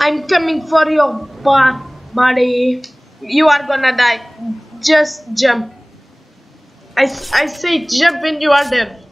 I'm coming for your buddy. You are gonna die. Just jump. I, I say jump and you are dead.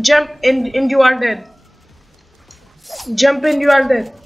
Jump and, and you are dead. Jump and you are dead.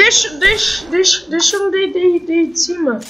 Deixa, deixa, deixa, deixa-me de, de, de, de cima.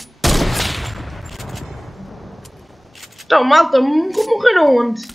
Então, malta, m- morreram onde?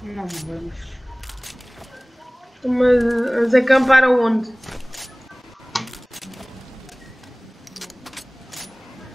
Não vamos. Mas acampar aonde?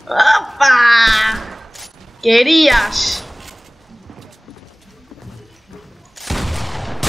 Opa! Querias!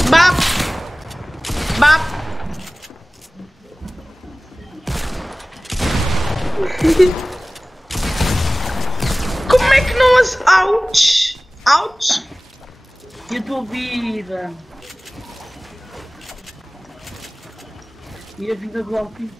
Bap! Bap! Como é que não as... Ouch! Ouch! E a tua vida? E a vida do alpiste?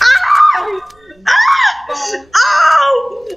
Au! Ah! Au!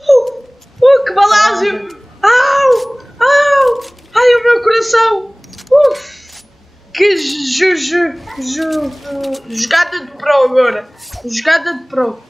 Uh, uh, que balásio! Au! Au! Ai, o meu coração! Uf! Que ju, ju, ju, jogada de pro agora! Jogada de pro!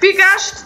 Ficaste!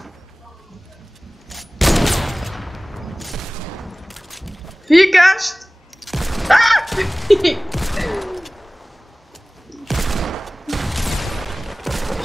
Ficaste! Ah!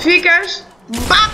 Ficas. Bap!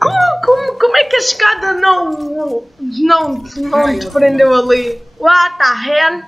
Como, como, como é que a escada não. não, não te prendeu ali? What the hell?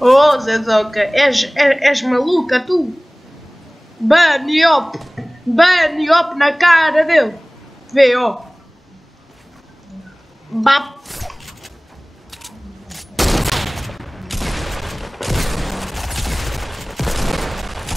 Oh, Zezoca, és, és, és maluca tu? Baniop! Baniop na cara dele! Vê, ó! Bap!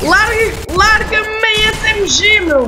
Larga, larga-me meia SMG, meu!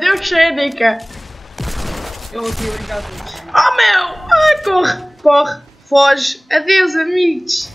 Deus cheia dica! Eu aqui a isso. Oh meu! Ah, corre, corre, foge! Adeus, amigos!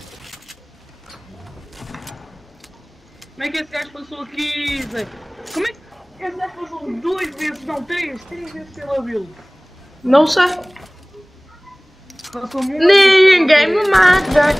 Como é que esse gajo passou aqui, Zé? Como é que esse gajo passou duas vezes, não, três, três vezes pela vila? Não sei! Passou muito. Ninguém me mata!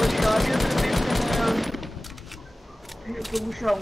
Pela escada e outra vez pelo chão.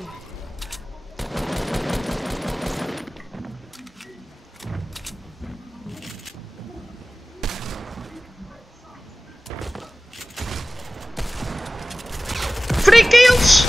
Free kills!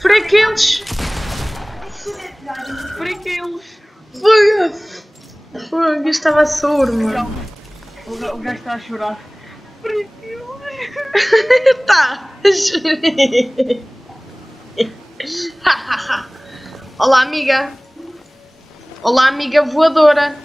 Free kills! Friquelos! Foi! Foi, eu estava surdo, mano. O ga- o gajo está a chorar. Friquelos! tá! Olá, amiga! Olá, amiga voadora!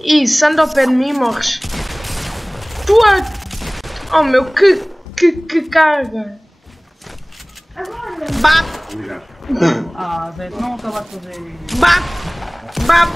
Isso, anda ao pé de mim e morres. Tu a... Oh meu, que, que, que carga! Bap! Ah, Zé, não acabaste de fazer. Bap! Bap!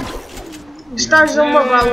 Estás a uma bala.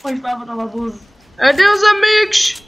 Pois estava, estava a 12. Adeus, amigos!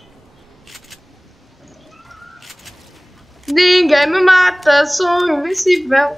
Ninguém me mata, sou invencível.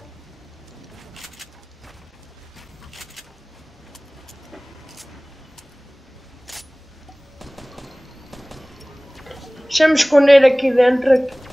Deixa-me esconder aqui dentro. É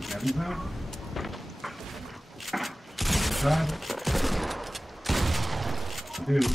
que é avisar. Avisar. Deus.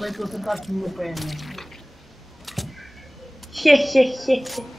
Eu saltei que eu no meu pé, né?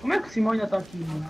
Como é que o Simão ainda está aqui, mano?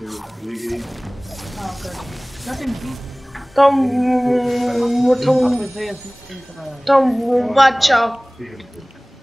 Eu liguei. Ah, ok. Já temos visto. Então, então, então, vá, tchau.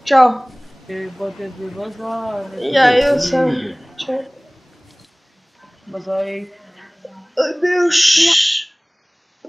Tchau. Eu vou ter de vazar. né? Yeah, eu sei. Tchau. Vazei. Ai, Deus.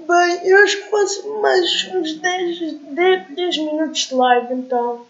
Bem, eu acho que faço mais uns 10, 10, 10 minutos de live, então.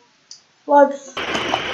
Live.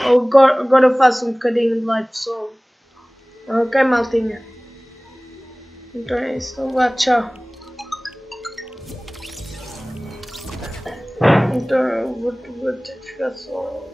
Agora, agora eu faço um bocadinho de live só. Ok, maltinha. Então é isso. Então vá, tchau. Então eu vou, vou ter que ficar só.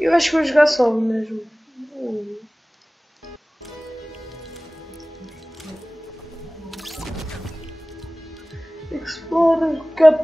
Eu acho que vou jogar solo mesmo. Explorer Cup.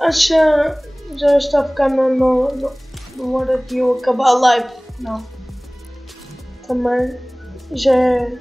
Acho que já está a ficar no, no, no, no hora de eu acabar a live. Não. Também já é.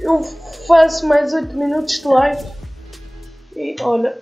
Eu faço mais 8 minutos de live. E olha.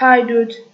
Hi, dude.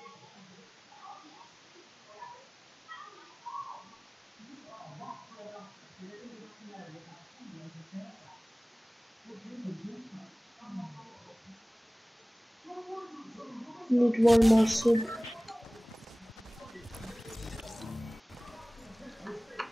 One more soup.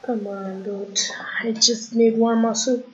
Come on, dude. I just need one more soup.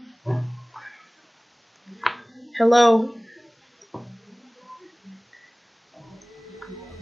Hello.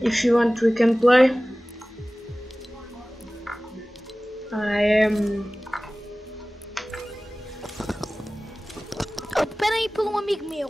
If you want, we can play. I am. Espera aí por um amigo meu.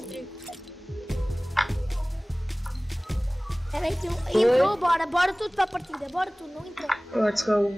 Espera aí, tem um... entrou, bora, bora tudo para a partida, bora tudo, não entrou. Let's go.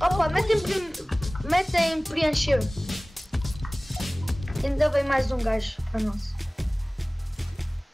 Opa, metem, prim- metem preencher. Ainda vem mais um gajo para nós.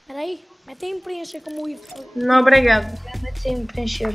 Espera aí, mete em preencher como o Ivo. Não, obrigado. Metem preencher.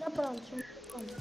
Já pronto. pronto.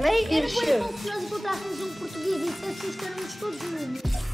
Meio preencher. se nós encontrássemos um português e dissessemos que éramos todos números.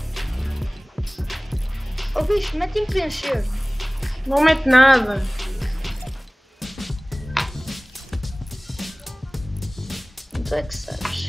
Ô bicho, metem preencher. Não mete nada. Tu é que sabes.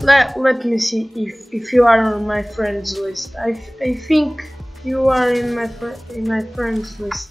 Let, let me see if, if you are on my friends list. I, I think you are in my in my friends list.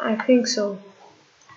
I think so.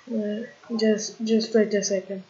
Uh, just just wait a second.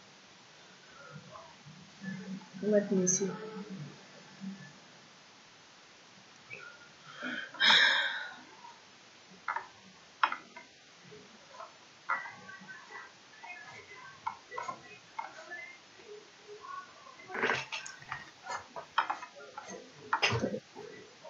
Let me see.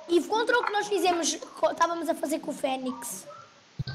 Ivo, conta o que nós fizemos, estávamos a fazer com o Fênix.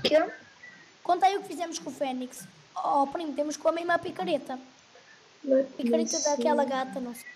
Que? Conta aí o que fizemos com o Fênix. Oh, primo, temos com a mesma picareta. Picareta daquela gata, não sei.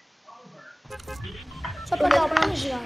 Só para dar o põe gelado.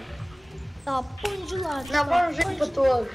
Dá o põe gelado. Não, vamos ver para todos.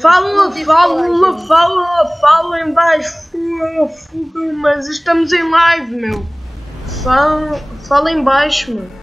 Fala, fala, fala, fala em baixo, fuga, fuga, mas estamos em live, meu. Fala, fala em baixo, meu.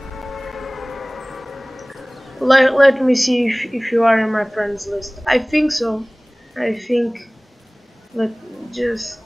Let, let me see if, if you are in my friends list. I think so. I think. Let just.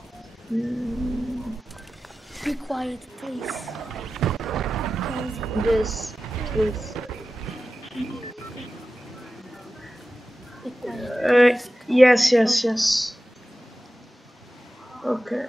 Be quiet, please. This. This. Be quiet. Uh, yes, yes, yes. Okay.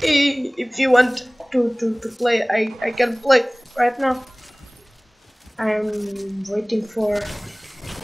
If you want to, to, to play, I, I can play right now. I'm waiting for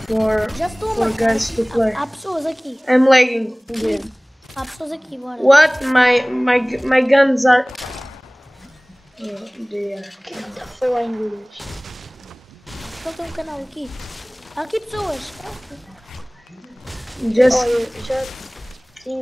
for Já for guys to play. Há pessoas aqui. I'm lagging again. Há pessoas aqui, bora. What? My my my guns are. Oh, they are. Quem está a falar inglês? Só tem um canal aqui. Há aqui pessoas. Just Olha, já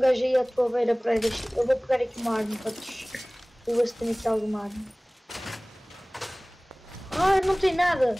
gajo aí à tua beira para deixar. Eu vou pegar aqui uma arma para te. Vou ver se tem aqui alguma arma. Ah, não tem nada!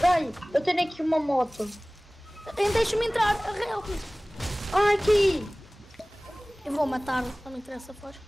Vai, eu tenho aqui uma moto. Deixa-me entrar. Help me. Ah, aqui! Eu vou matá-lo. Não me interessa, foge.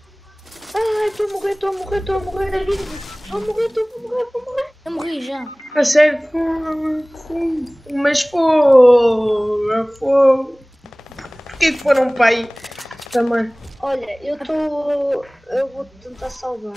Ai, estou a morrer, estou a morrer, estou a morrer. Estou a morrer, estou a morrer, vou morrer. Eu morri já. a sério. Mas pô, pô. Por que que foram para aí também? Olha, eu estou. Eu vou tentar salvar.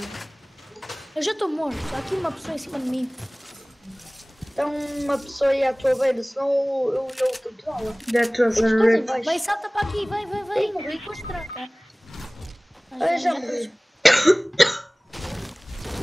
Eu já estou morto. Há aqui uma pessoa em cima de mim. Então uma pessoa aí à tua beira, senão eu eu eu controlo. That was a Estás em rip. baixo. Vem, salta para aqui. Vem, vem, vem. Morri. Depois tranca. Olha, já morri.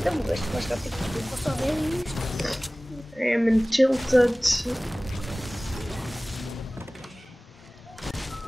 Já morreste, mas rápido. Vou só ver isto. I am in tilted.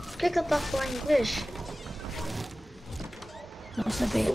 Por que é que ele está a falar inglês? Não saber.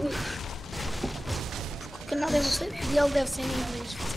O canal deve ser. E ele deve ser em inglês.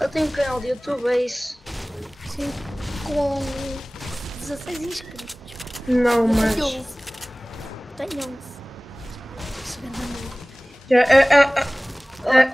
Eu tenho um canal de YouTube, é isso. Sim. Com 16 inscritos. Não, mas. Tenho 11. Tenho 11. Isso é grande. Yeah, é,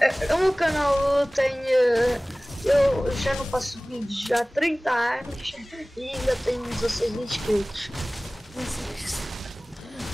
é, é, O meu canal tem. eh, Eu já não faço vídeos já há 30 anos e ainda tenho 16 inscritos.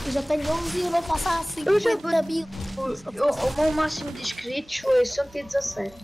Eu já tenho 11 e eu não faço há Eu já 50 mil. O, o meu máximo de inscritos foi 117.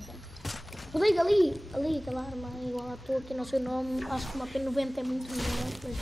Rodrigo, ali, ali, aquela arma é igual à tua, que não sei o nome, acho que uma P90 é muito melhor, mas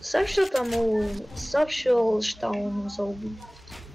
Sabes se eu estamos. Sabes se eles estão nos ouvindo?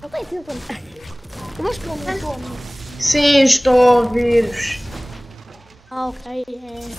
não tem tempo. Eu acho que não me estou sim, estou a ouvir-vos. Ah, ok, é...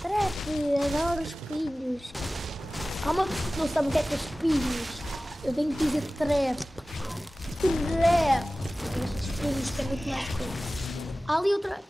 Trap, adoro espinhos. Há uma pessoa que não sabe o que é que é espinhos. Eu tenho que dizer trap. Espinhos que é muito mais coisa. Há ali outra...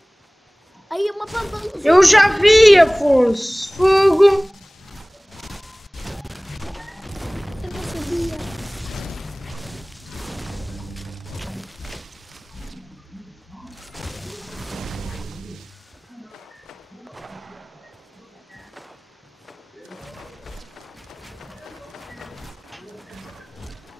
Aí uma planta... Eu já vi, Afonso. Fogo. Eu não sabia.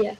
Eia!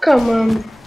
Come on.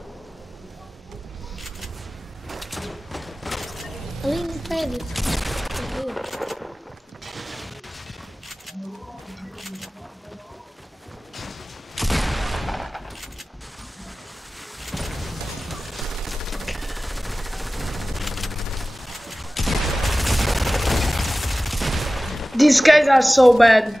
Are so bad.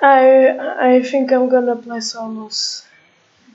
I I think I'm gonna play solos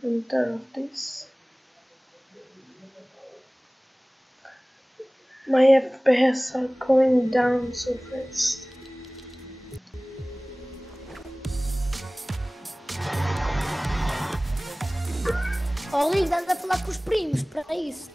instead of this. My FPS are going down so fast. Oh, Liga, estás a falar com os primos, para isso.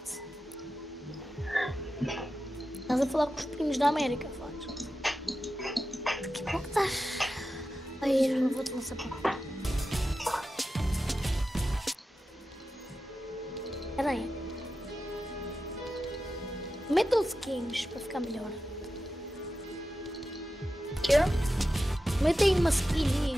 Estás a falar com os primos da América, faz. Estás. Ai, eu não vou te lançar para. Espera aí. Metal skins para ficar melhor. Que? Meta aí uma skin.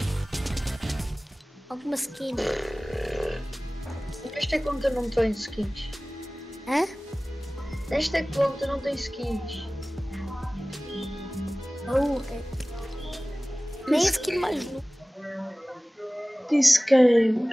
Alguma skin. Nesta conta não tem skins. Hã? Nesta conta não tem skins. Oh, ok. Nem skin mais novo. This game.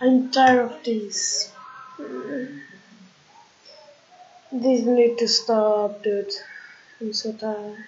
I'm tired of this. This need to stop, dude. I'm so tired.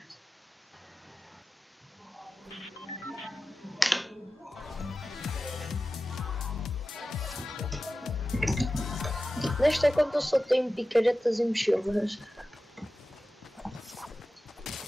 Nesta conta só tenho picaretas e mochilas.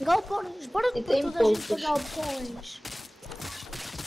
Galpões, bora tem toda a gente para poucos. galpões.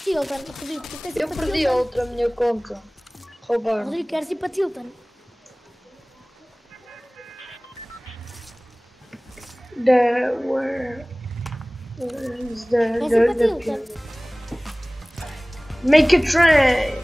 Tilton, Rodrigo, tu Eu ir para perdi Tilton? outra minha conta. Roubaram. Rodrigo, queres ir para Tilton? The where? Is the Queres ir the, para the Tilton? Make it rain.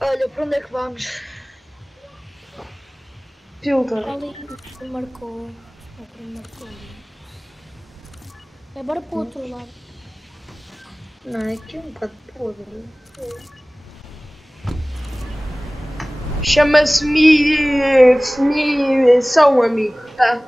Olha, para onde é que vamos? Tilton. Ali marcou. Ok, marcou. É, bora para o outro lado. Não, é aqui é um bocado podre. Chama-se Mi, Mi São Amigo, tá?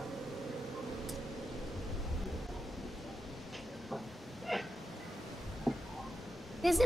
Bases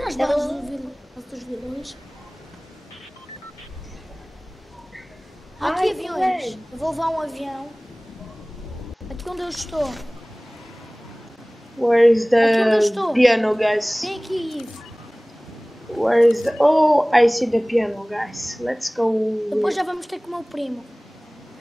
do vil- às dos vilões? Aqui Ai, aviões. Eu vou levar um avião. Aqui onde eu estou. Where is Aqui onde eu the estou. piano, guys? Vem aqui. Where is the? Oh, I see the piano, guys. Let's go. Depois já vamos ter com o meu primo.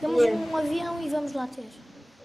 Temos Yeah. um avião e vamos lá ter.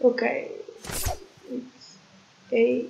Okay. It's A.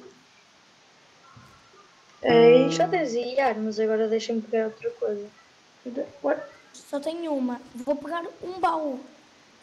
A. Já tens aí armas, agora deixa-me pegar outra coisa. What? Só tenho uma. Vou pegar um baú.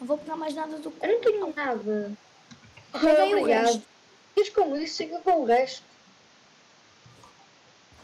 Não vou pegar mais nada do que. Eu não tenho nada. Peguei o Obrigado. resto. Diz com isso, siga com o resto.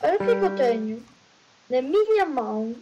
Olha o que é que eu tenho. Na minha mão.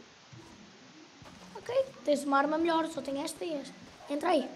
Ok, tens uma arma melhor, só tenho esta e esta. Entra aí.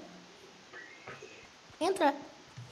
Entra.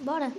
Bora.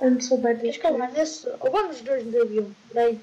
Eu guarde esse? Ou vamos os dois no avião? Peraí.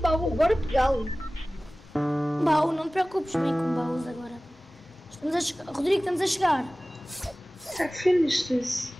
Um baú, bora pegá-lo. Baú, não te preocupes bem com baús agora. Estamos a chegar. Rodrigo, estamos a chegar. I finished this.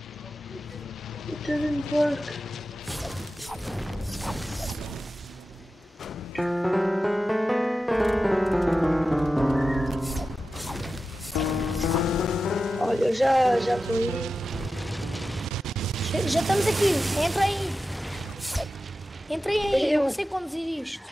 It didn't work. Olha, já já estou aí. Já- Já estamos aqui. Entra aí. Entra aí. Eu não sei conduzir isto.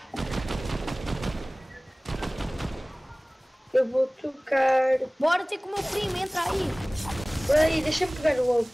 Eu vou tocar. Bora ter com o meu primo. Entra aí. Peraí, deixa-me pegar o outro.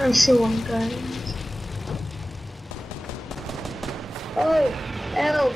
I see one guy. Oi, help!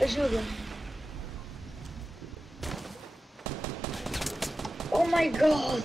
Ajuda! Oh my god!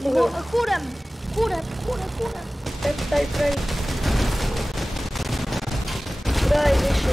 Morreu. Cura-me. Cura, cura, cura. Peraí, peraí, peraí. Peraí, deixa.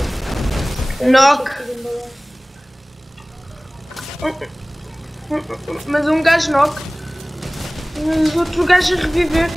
Knock. deixa eu embalar. Mas um gajo knock. Mas outro gajo a reviver.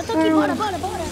Eu estou aqui. Bora, bora, bora.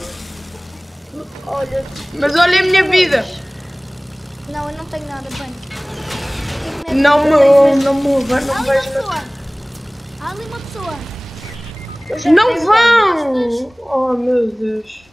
Olha, Mas olha a minha vida. Não, eu não tenho nada bem. Tenho medo. Não me, não me, Há não ali uma vejo. pessoa. Há ali uma pessoa. Não vão! Oh meu Deus.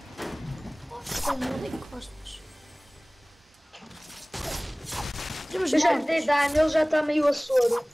Eu já lhe dei dano, ele já está meio a soro.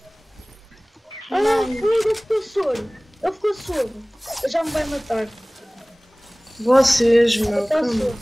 Ah, não, ele ficou soro. Ele ficou soro. Ele já me vai matar. Vocês, meu. Está calma. soro.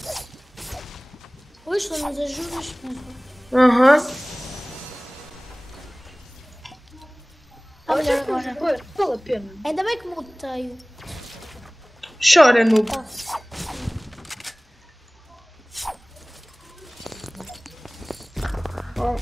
Hoje só nos ajudas. Aham. Olha, Olha agora. agora. Vale a pena. Ainda bem que mutei. Chora, noob. Oh.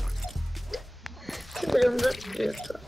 Que grande treta. Ele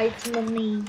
fight, maninho.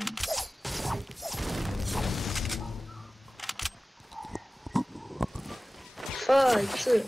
Fight.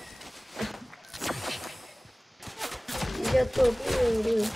Já estou por.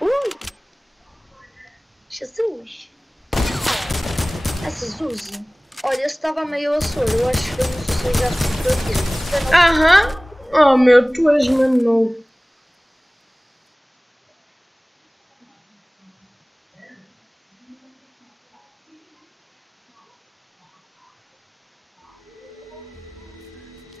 Ui! Jesus! Essa Zuzi. Olha, esse estava meio açor. Eu acho que eu não sei se eu já aquilo. Aham. Oh meu, tu és mesmo.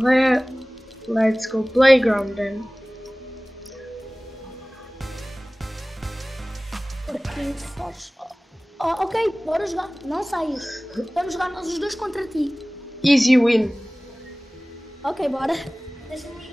Let, let's go playground then. Porque faz. Oh, ok, bora jogar. Não saias. Vamos jogar nós os dois contra ti. Easy win. Ok, bora. Deixa-me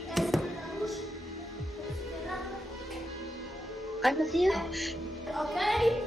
Ai meu Deus! Ok.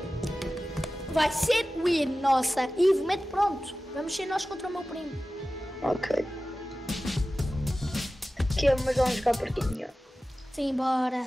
Vai ser win, nossa. Ivo, mete pronto. Vamos ser nós contra o meu primo. Ok. Aqui, mas vamos jogar pertinho. Sim, bora.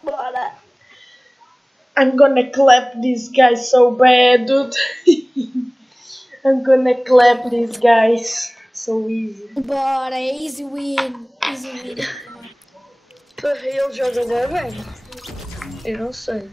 Bora! I'm gonna clap these guys so bad, dude. I'm gonna clap these guys so easy. Bora, easy win. Easy win. Para ele joga bem. Eu não sei.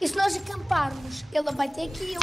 E se nós acamparmos, ele vai ter aqui.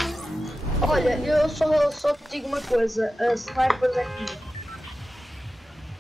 Olha, eu só, só te digo uma coisa. A sniper é aqui.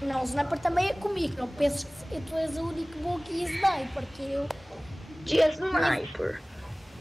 Não, o sniper também é comigo. Não penses que tu és o único bom que é sniper, que eu. De sniper.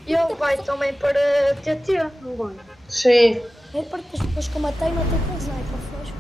E ele vai também para TT, não vai? Sim. Eu parte das pessoas que eu matei, matei com o sniper, foi?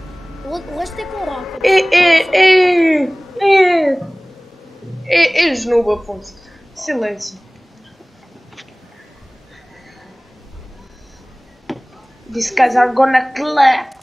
O resto é com rocket. É, é, é, é. É, é Snoop, Afonso. Silêncio. These guys are gonna clap.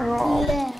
Oh. Lé.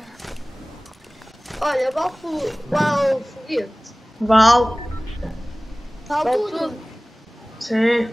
Olha, vale, fo- vale foguete. Val. Vale Vale tudo. tudo. Sim.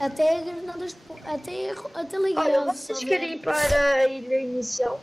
Até granadas. Até, até Olha, ligar. vocês querem ir para a ilha inicial?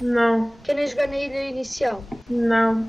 Não. Querem jogar na ilha inicial? Não.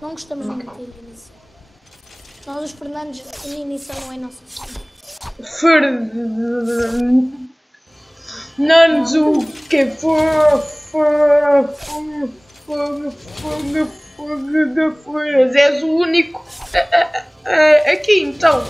Não gostamos muito de inicial. Nós, os Fernandes, a inicial não é nossa. Fernando que for for for for for for for és o único eh, eh, eh, aqui então.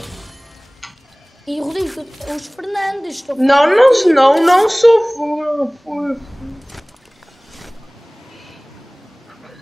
E Rodrigo, os Fernandes. Não, não, não, não sou for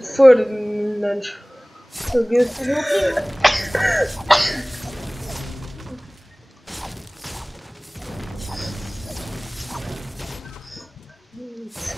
Fernandes.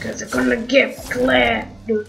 Guys are gonna get clapped. dude.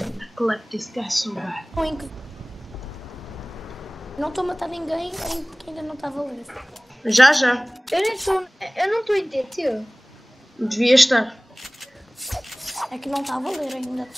I'm gonna clap this guy so bad. Não, em que- Não estou a matar ninguém em que ainda não está a valer. Já, já. Eu nem estou. Eu não estou em TT. Devia estar. É que não está a valer ainda.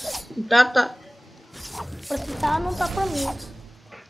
Tá, tá. Para ti está, não está para mim.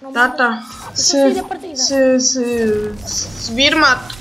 Não Tá, tá. Se, se, se, se vir, mato.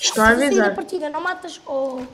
Estou a avisar. partida, não matas ou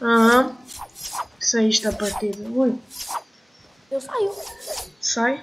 Aham. Saíste a partida. Ui, eu saio. sai.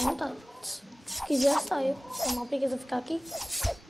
Não tá. Se quiser, saio. Não há preguiça ficar aqui.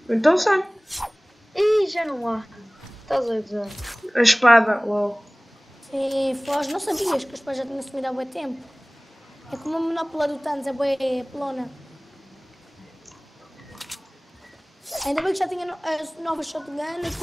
Então sai. Ih, já não há. Estás a dizer? A espada, uau. E foge, não sabias que os pais já tinham sumido há bom tempo. É como a monopla do Thanos, é boa pelona. Ainda bem que já tinha no- as novas shotguns,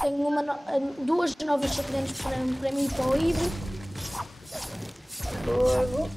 tenho uma, eh, duas novas shotguns para, para mim e para o Ivo. Fogo.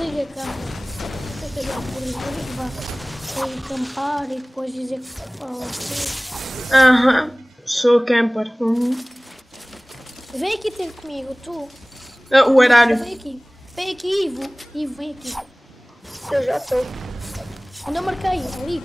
Liga, que olhar por isso. Vai acampar e depois dizer que fala. Aham. Sou camper. Uhum. Vem aqui ter comigo, tu. Ah, o horário. Vem aqui. Vem aqui, Ivo. Ivo, vem aqui. Eu já estou. Onde eu marquei, ali.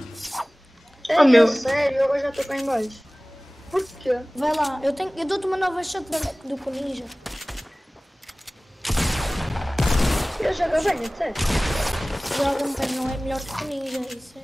É Oh, meu. sério, eu já estou cá em baixo. Por quê? Vai lá. Eu, tenho, eu dou-te uma nova shotgun do que o ninja. Eu jogo bem até. Joga, mas não é melhor que o ninja, isso é.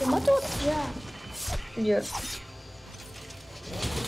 Eu matou-te já. Yeah.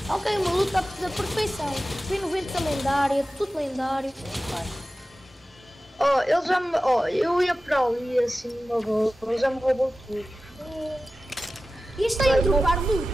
Ok, uma luta da perfeição. Tem 90 lendária, tudo lendário. Vai. Oh, ele já me. Oh, eu ia para ali assim numa boa, ele já me roubou tudo. E está a dropar loot.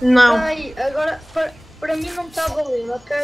Não, Ai, agora para, para mim não está a valer, ok?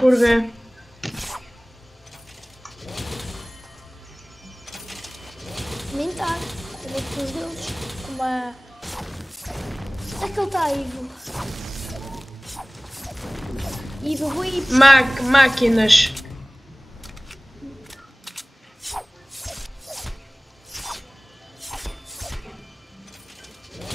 por quê? Nem está. Eu vou com os deles. Como a... Onde é que ele está, Ivo? Ivo, vou ir. Ma máquinas.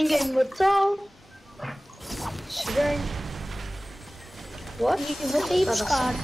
Ninguém me matou. Cheguei. What? Eu vou-te ir buscar.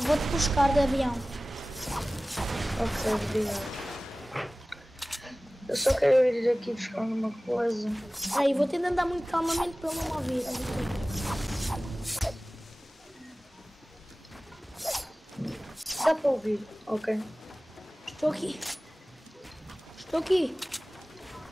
Vou-te buscar de avião. Ok, obrigado. Eu só quero ir aqui buscar uma coisa. Aí, vou ter de andar muito calmamente para não ouvir. Dá para ouvir? Ok. Estou aqui. Estou aqui.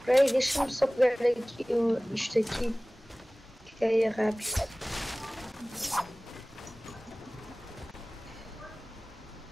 Espera aí, deixa-me só pegar aqui, eu- isto aqui. Que aí é rápido.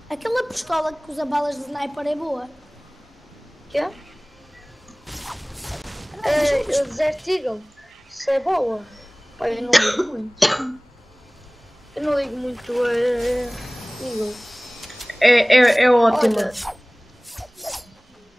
Aquela pistola que usa balas de sniper é boa. Que é? É, o Desert Eagle. Isso é boa. Pai, eu não ligo muito. Eu não ligo muito a Eagle. É, é, é ótima. Olha,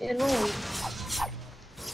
eu não ligo.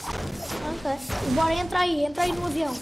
Ok. Bora, entra aí, entra aí no avião.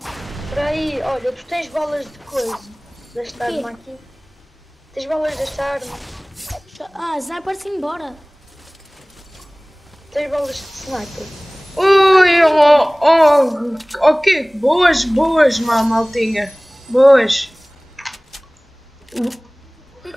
Espera aí, olha, tu tens balas de coisa. Desta arma aqui. Tens balas desta arma. Ah, sniper sim, bora. Tens balas de sniper. Ui, oh, oh, ok, boas, boas, ma- maltinha. Boas.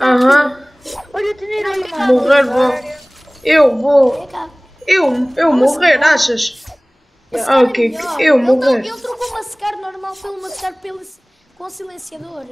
Aham, Olha, tenho morrer vou. Eu vou, eu, eu morrer, achas? Ah, cara é ok, melhor. eu Ele, morrer. ele trocou uma secar normal pelo uma secar pelo, com silenciador.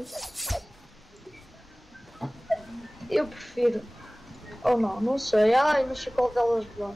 Eu prefiro. Ou não, não sei. Ai, não sei qual delas lá.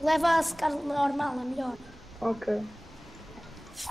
Leva a secar normal, é melhor. Ok.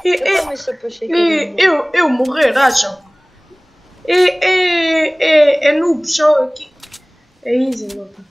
E, Eu e, que e eu, eu morrer, acham? É, é, é, é noob só aqui. É easy, malta.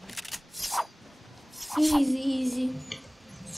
Easy, easy.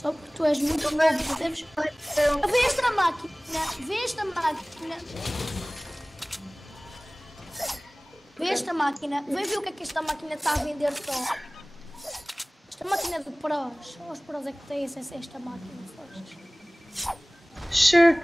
Só porque tu és muito novo, deves... Então, Vê esta máquina, vê esta máquina. Vê esta máquina, vem ver o que é que esta máquina está a vender só. Esta máquina de pros, só os pros é que têm acesso a esta máquina. Che-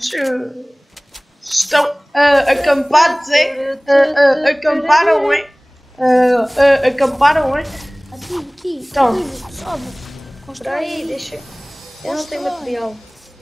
che- Estão ah, acampados, é? Ah, ah, acamparam, é? Ah, ah, acamparam, é? Aqui, aqui, Então. aqui, sobe. Espera aí, Constrói. deixa. Eu não tenho Constrói. material.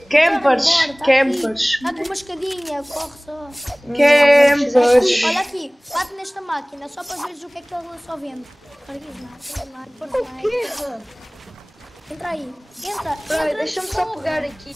Campers, Bora, tá campers, Aqui, uma escadinha, corre só. campers. Olha aqui, bate nesta máquina só para veres o que é que ela só vende. Carga Sniper, Sniper, O Sniper. quê? Entra aí, entra, entra. deixa-me só pegar aqui.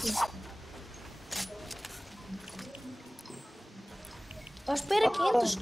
Oh, espera que entres.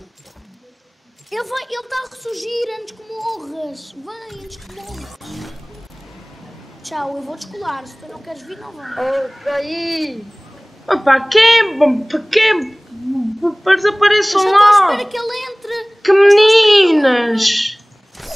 Ele vai, ele está a ressurgir antes que morras. Vem antes que morras. Tchau, eu vou descolar. Se tu não queres vir, não vai. Oh, aí. Opa, quem? Quem? Eu desapareçam lá. espera que ele entre. Que meninas.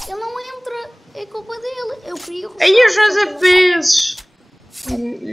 Ele não entra. É culpa dele. Eu queria Aí os meus FPS.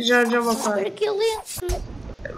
Já, já vou falar. Espera que ele entre.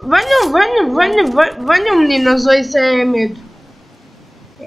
Venham, venham, venham, venham, meninas, ou isso é medo.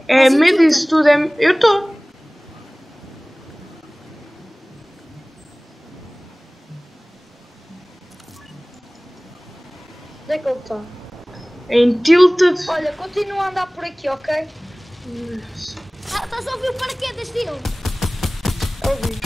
É medo, isso tudo é. Eu estou. Onde é que ele está? Em Tilted. Olha, continua a andar por aqui, ok? Ah, estás a ouvir o paraquedas dele? Eu vi.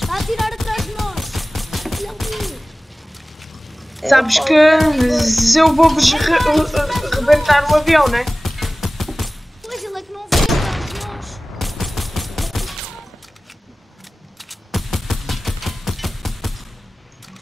Está a tirar atrás de nós. Ele é. Sabes que eu vou-vos re re- rebentar o avião, né? Pois ele é que não vê atrás de nós.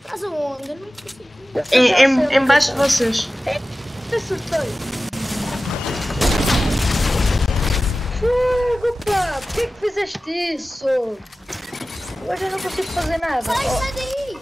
Estás aonde? Eu não consigo. Em, em, em baixo de vocês. Acertei. Fogo, pá! Por que que fizeste isso? Agora eu não consigo fazer nada. Sai, sai daí!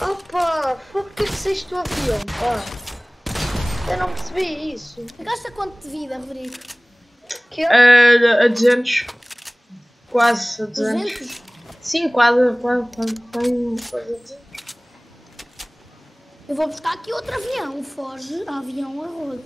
Oh, opa, porque que saíste do avião, pá. Eu não percebi isso. Gasta quanto de vida, Rodrigo? Que A, a 200. Quase a 200. 200? Sim, quase, quase, quase, quase, quase a 200. Eu vou buscar aqui outro avião. Foge, avião a rodo.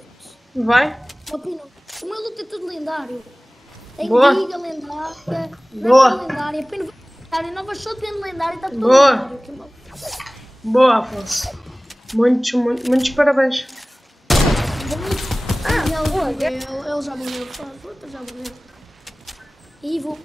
Vai? Uma pino. O meu loot é tudo lendário. Tem Boa. giga lendária. Boa. Lendária. Pino lendária. Nova shotgun lendária. Está tudo Boa. lendário. Boa, Afonso. Muitos, muitos, muitos parabéns. Ah, ele, ele, ele já morreu. Puta, já morreu. Ivo,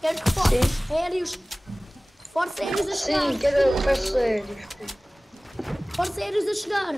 quero que forces aéreos. Forces aéreos a chegar. Sim, quero ficar sério. Forces aéreos a chegar.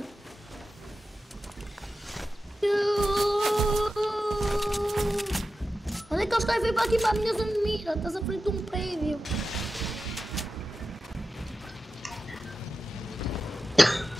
Onde é que eles estão a vir para aqui para a minha zona de mira? Estás à frente de um prédio.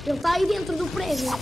Ele está aí dentro do prédio.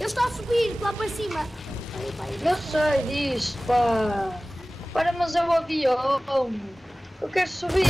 Ele está a subir lá para cima. Eu sei disso, pá. Para, mas é o avião. Eu quero subir.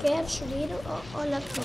Queres subir? Olha aqui.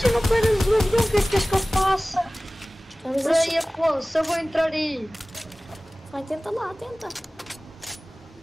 Tu não do avião, o que é que queres que eu faça? Estamos Por a aí, che- Afonso, eu vou entrar aí. Vai, tenta lá, tenta.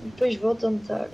Depois vou tentar.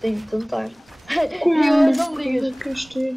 Tenho que tentar. Eu não ligas. que eu estou...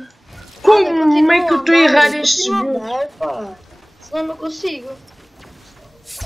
Como é que eu estou a errar estes andar, pá. Senão não consigo.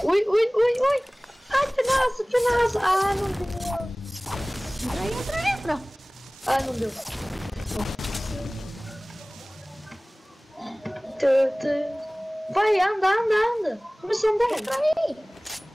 Ui, ui, ui, ui. Ai, tenaça, tenaça. Ah, não deu. Entra, entra, entra. Ah, não deu. Vai, anda, anda, anda. Começa a andar. Entra aí.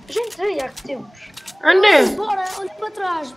Já entrei há que tempos. Andé! Bora, olha para trás.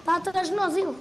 Está atrás de nós, ele.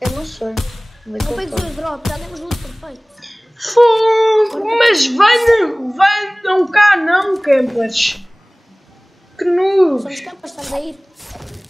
Eu não sei. Que Não pegues tô? os drops, já demos luto perfeito. Fogo! Mas vai não cá não, campers. Que nus! Somos campas, estamos a ir.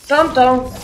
Então, então.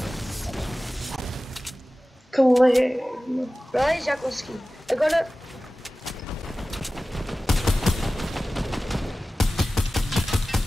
Que le... Ai, já consegui. Agora.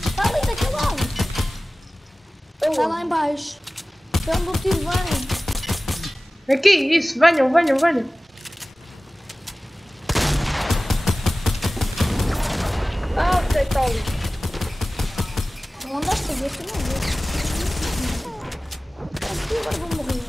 Está ali daquele lado. Está lá em baixo. Para onde o tiro vem. Aqui, isso, venham, venham, venham. Ah, ok, está ali. Não andaste a ver, tu agora vou morrer.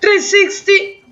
360!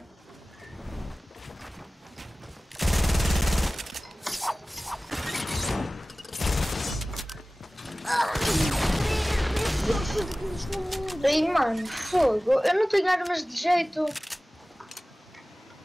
Aí, mano, fogo. Eu não tenho armas de jeito.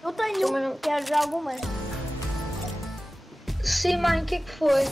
Eu tenho. não- Queres algumas? Sim, mãe, o que é que foi?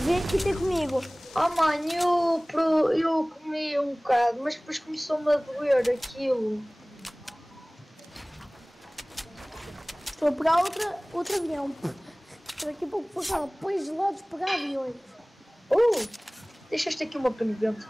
Vem aqui ter comigo. Oh, mãe, eu, eu comi um bocado, mas depois começou-me a doer aquilo. Estou a pegar outra, outro avião. Daqui a pouco passava. Põe gelados, pegar aviões. Uh, deixaste aqui uma penivente.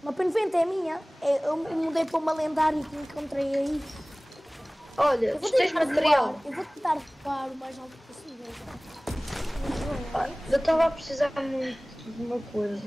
Uma penventa é minha. É, Eu mudei para uma lendária que encontrei aí. Olha, Eu vou tu tens material. voar. Eu vou tentar voar o mais alto possível. Eu estava a precisar muito de uma coisa.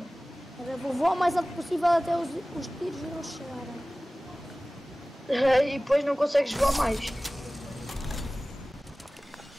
Eu vou voar o mais alto possível até os, os tiros não chegarem. E depois não consegues voar mais.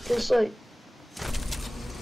Eu sei.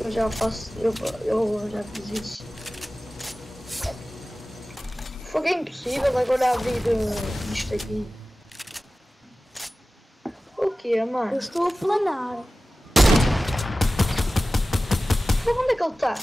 Eu já faço. Eu, eu já fiz isso. Foi impossível agora abrir uh, isto aqui. O que é, Eu mano? estou a planar. Onde é que ele está?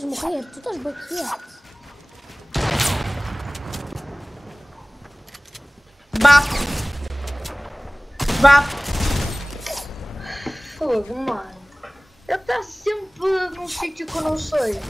Vais morrer, tu estás bem quieto. Bap! Bap! Fogo, mano. Ele está sempre num sítio que eu não sei.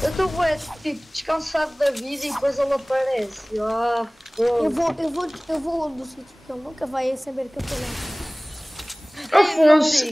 Eu estou bué, tipo, descansado da vida e depois ele aparece. Ah, Eu fogo. vou, eu vou, eu vou do sítio que ele nunca vai saber que eu estou lá. Afonso!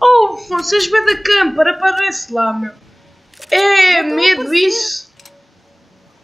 Oh, Afonso, és bem da camper, aparece lá, meu. É medo isso.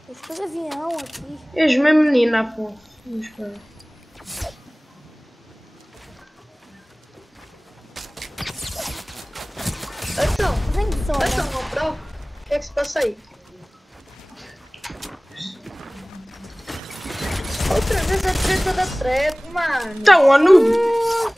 Eu estou de avião aqui. És uma menina, pô. Vamos para. Então, vem só. Então, meu o que é que se passa aí? Outra vez a treta da treta, mano. Então, a nu! nuvem.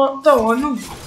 a nu! então, a nu!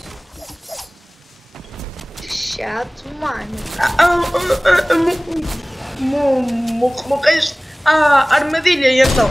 Chato, mano. Ah, ah, ah, ah, mo- mo- mo- Morreste à armadilha e então?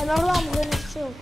É normal morrer neste jogo.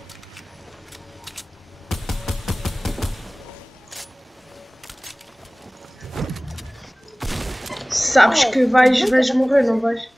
Sabes que vais, vais morrer, não vais?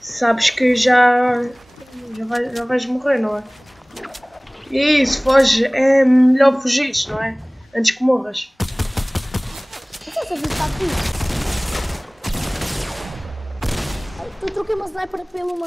Sabes que já. Já, vai, já vais morrer, não é? Isso, foge. É melhor fugir, não é? Antes que morras. É que está aqui? Eu troquei uma sniper pela uma.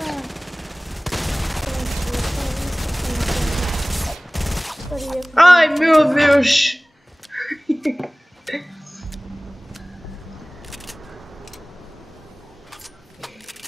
Ai meu Deus!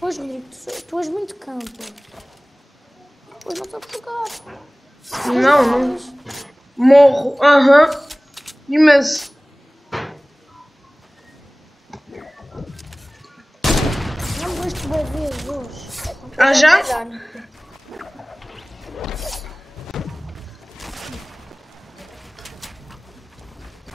Pois, Rodrigo, tu, tu és muito campo. Pois não sabes jogar. Não, não. Morro. Aham. Imenso. Morreste bem vezes. Ah já?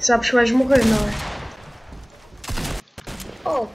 Sabes que vais morrer, não é? Oh,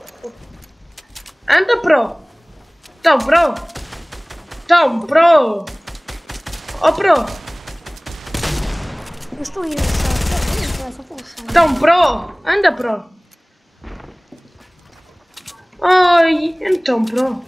Anda pro! Então pro! Então pro! Oh pro! Eu estou a ir. Eu não interessa, vou ao chão. Então pro! Anda pro! Ai, então pro!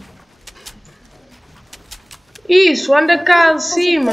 Isso, anda cá!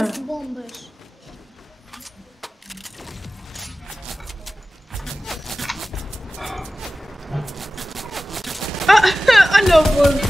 Faço bombas. Ah, olha o bolo!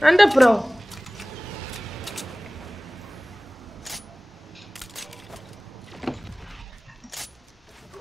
Anda pro!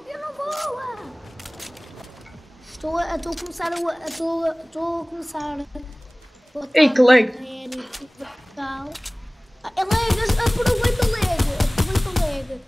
Eu não vou! ah. Estou a, estou a começar a, a- estou, a- estou a começar a Ei, que lag. Ah, É lag, aproveita o lag, aproveita o lag.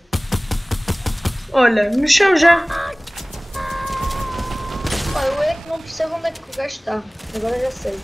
Olha, no chão já! pá, eu é que não percebo onde é que o gajo está. Agora já sei.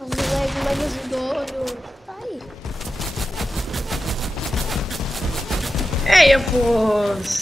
Mas o lag, o lag ajudou. Ai, Ei, Afonso! trip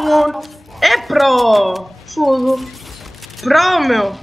Então, é pro! Fogo! Pro, meu!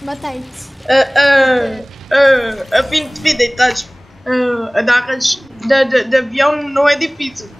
Matei-te. Ah, ah, ah, a fim de vida, estás ah, a darras de, de, de avião não é difícil.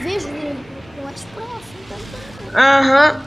Vejo, não és próximo também. Aham.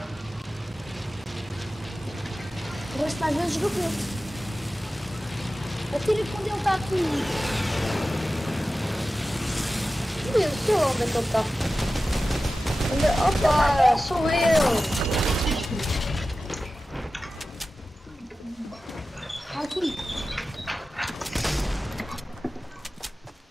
Gosto às vezes do preto. Atira quando ele está aqui. Meu, sei lá onde é que ele está. Onde... Opa, sou eu. Aqui.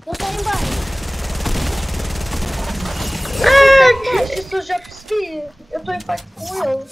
Ele está em baixo. Mas isso eu já percebi. Eu estou em pacto com ele.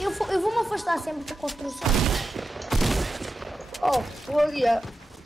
Eu, vou- eu vou me afastar sempre da construção. Oh, vou ali, ó.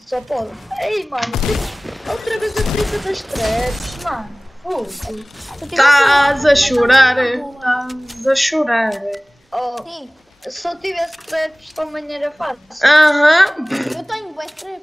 Só pode. Ei, mano. Outra vez a treta das traps, mano. Estás a uma- chorar. uma- Estás a chorar. Oh, Sim, se eu tivesse traps, também era fácil. Aham. eu tenho bué trap.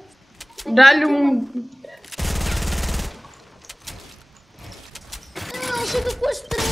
Dá-lhe um. Não, chega com as três,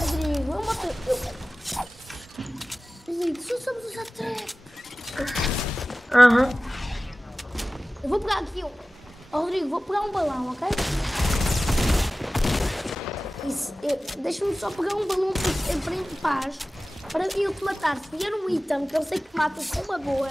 Rodrigo. Eu mato. Rodrigo, só sabes usar trap. Aham. Eu vou pegar aqui um. Ó, Rodrigo, vou pegar um balão, ok? Deixa-me só pegar um balão para, para em paz. Para eu te matar. Se vier um item que eu sei que mata com uma boa,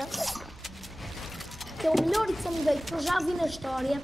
que é o melhor item que eu já vi na história,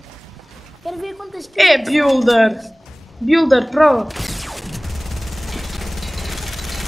quero ver quantas É Builder. Builder Pro.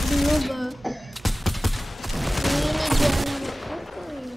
Builder.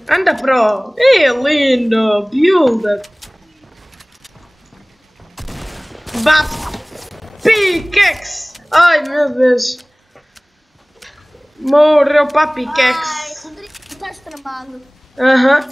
Anda Pro. É lindo. Builder. Bate. Pickaxe! Ai meu Deus! Morreu para a Ai! Rodrigo, estás tramado. Aham.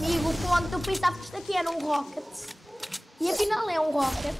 Amigo, quando tu pensava que isto aqui era um rocket. E afinal é um rocket.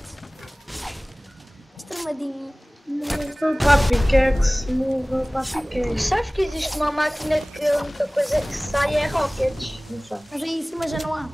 Extremadinho. Morreu para pickaxe! Morreu para a pickaxe! Sabes que existe uma máquina que a única coisa que sai é rockets? Não sabes? Mas aí em cima já não há.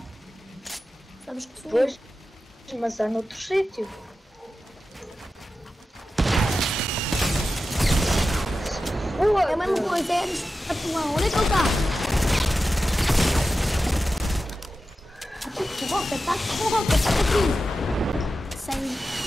Sabes que sou. Pois, mas há noutro sítio. É a mesma coisa, é atual. Onde é que ele está? O rocket, está com rocket, está aqui. Sem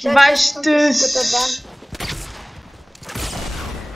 Já Vais-te gastam 50 bancos.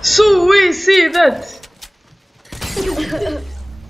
suicidar-te!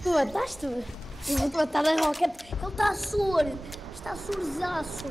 Tu mataste? Eu vou-te matar a rocket. Ele está surdo. Está surzaço.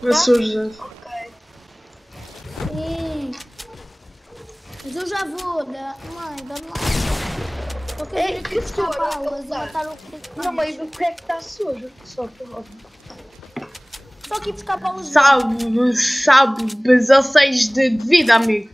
Vai surgir. Ok. Mas eu já vou, da... mãe, dá-me lá. Qualquer Ei, que que tá. que Não, mas o que é que está sujo? Só que eu Só aqui buscar balas. Sabe, sabe, 16 de de vida, amigo.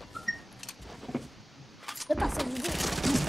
Já está sem viver.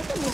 Acabou.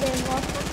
Derrota.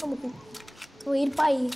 Como que? Estou a ir para aí.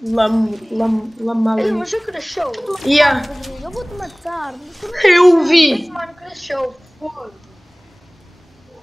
Lam, lam, Ei, lamali. mas já cresceu. Yeah, eu vou-te matar. Tu não- eu Esse vi. mano cresceu. Foi.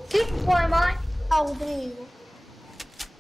Que foi, mãe? Ah, Rodrigo.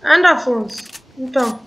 Anda, Afonso. Então,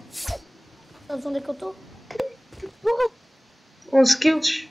Sabes onde é que eu estou? Porra, 11 quilos.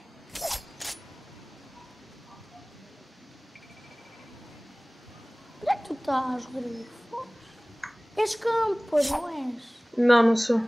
Onde é que tu estás, Rodrigo? És campo, não és? Não, não sou.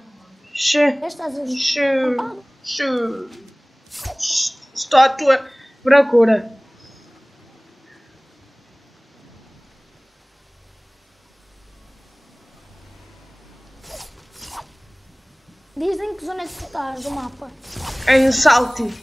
Xe, Estás a xe, xe. Estou à tua procura. Dizem que zona é que estás do mapa. Em Salty.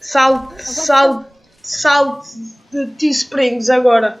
Salt, salt, salt de T-Springs agora.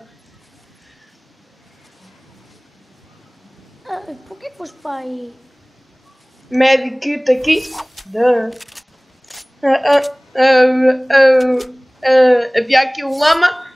Ah, por que foste para aí? Medic tá aqui. Duh. Ah, ah, havia aqui um lama.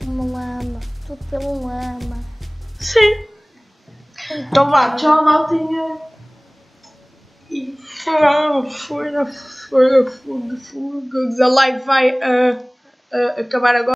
Uma lama. Tudo pelo lama. Sim. Então vá, tchau, maltinha. E foi, foi, foi, foi, foi, a live vai ah, ah, acabar agora.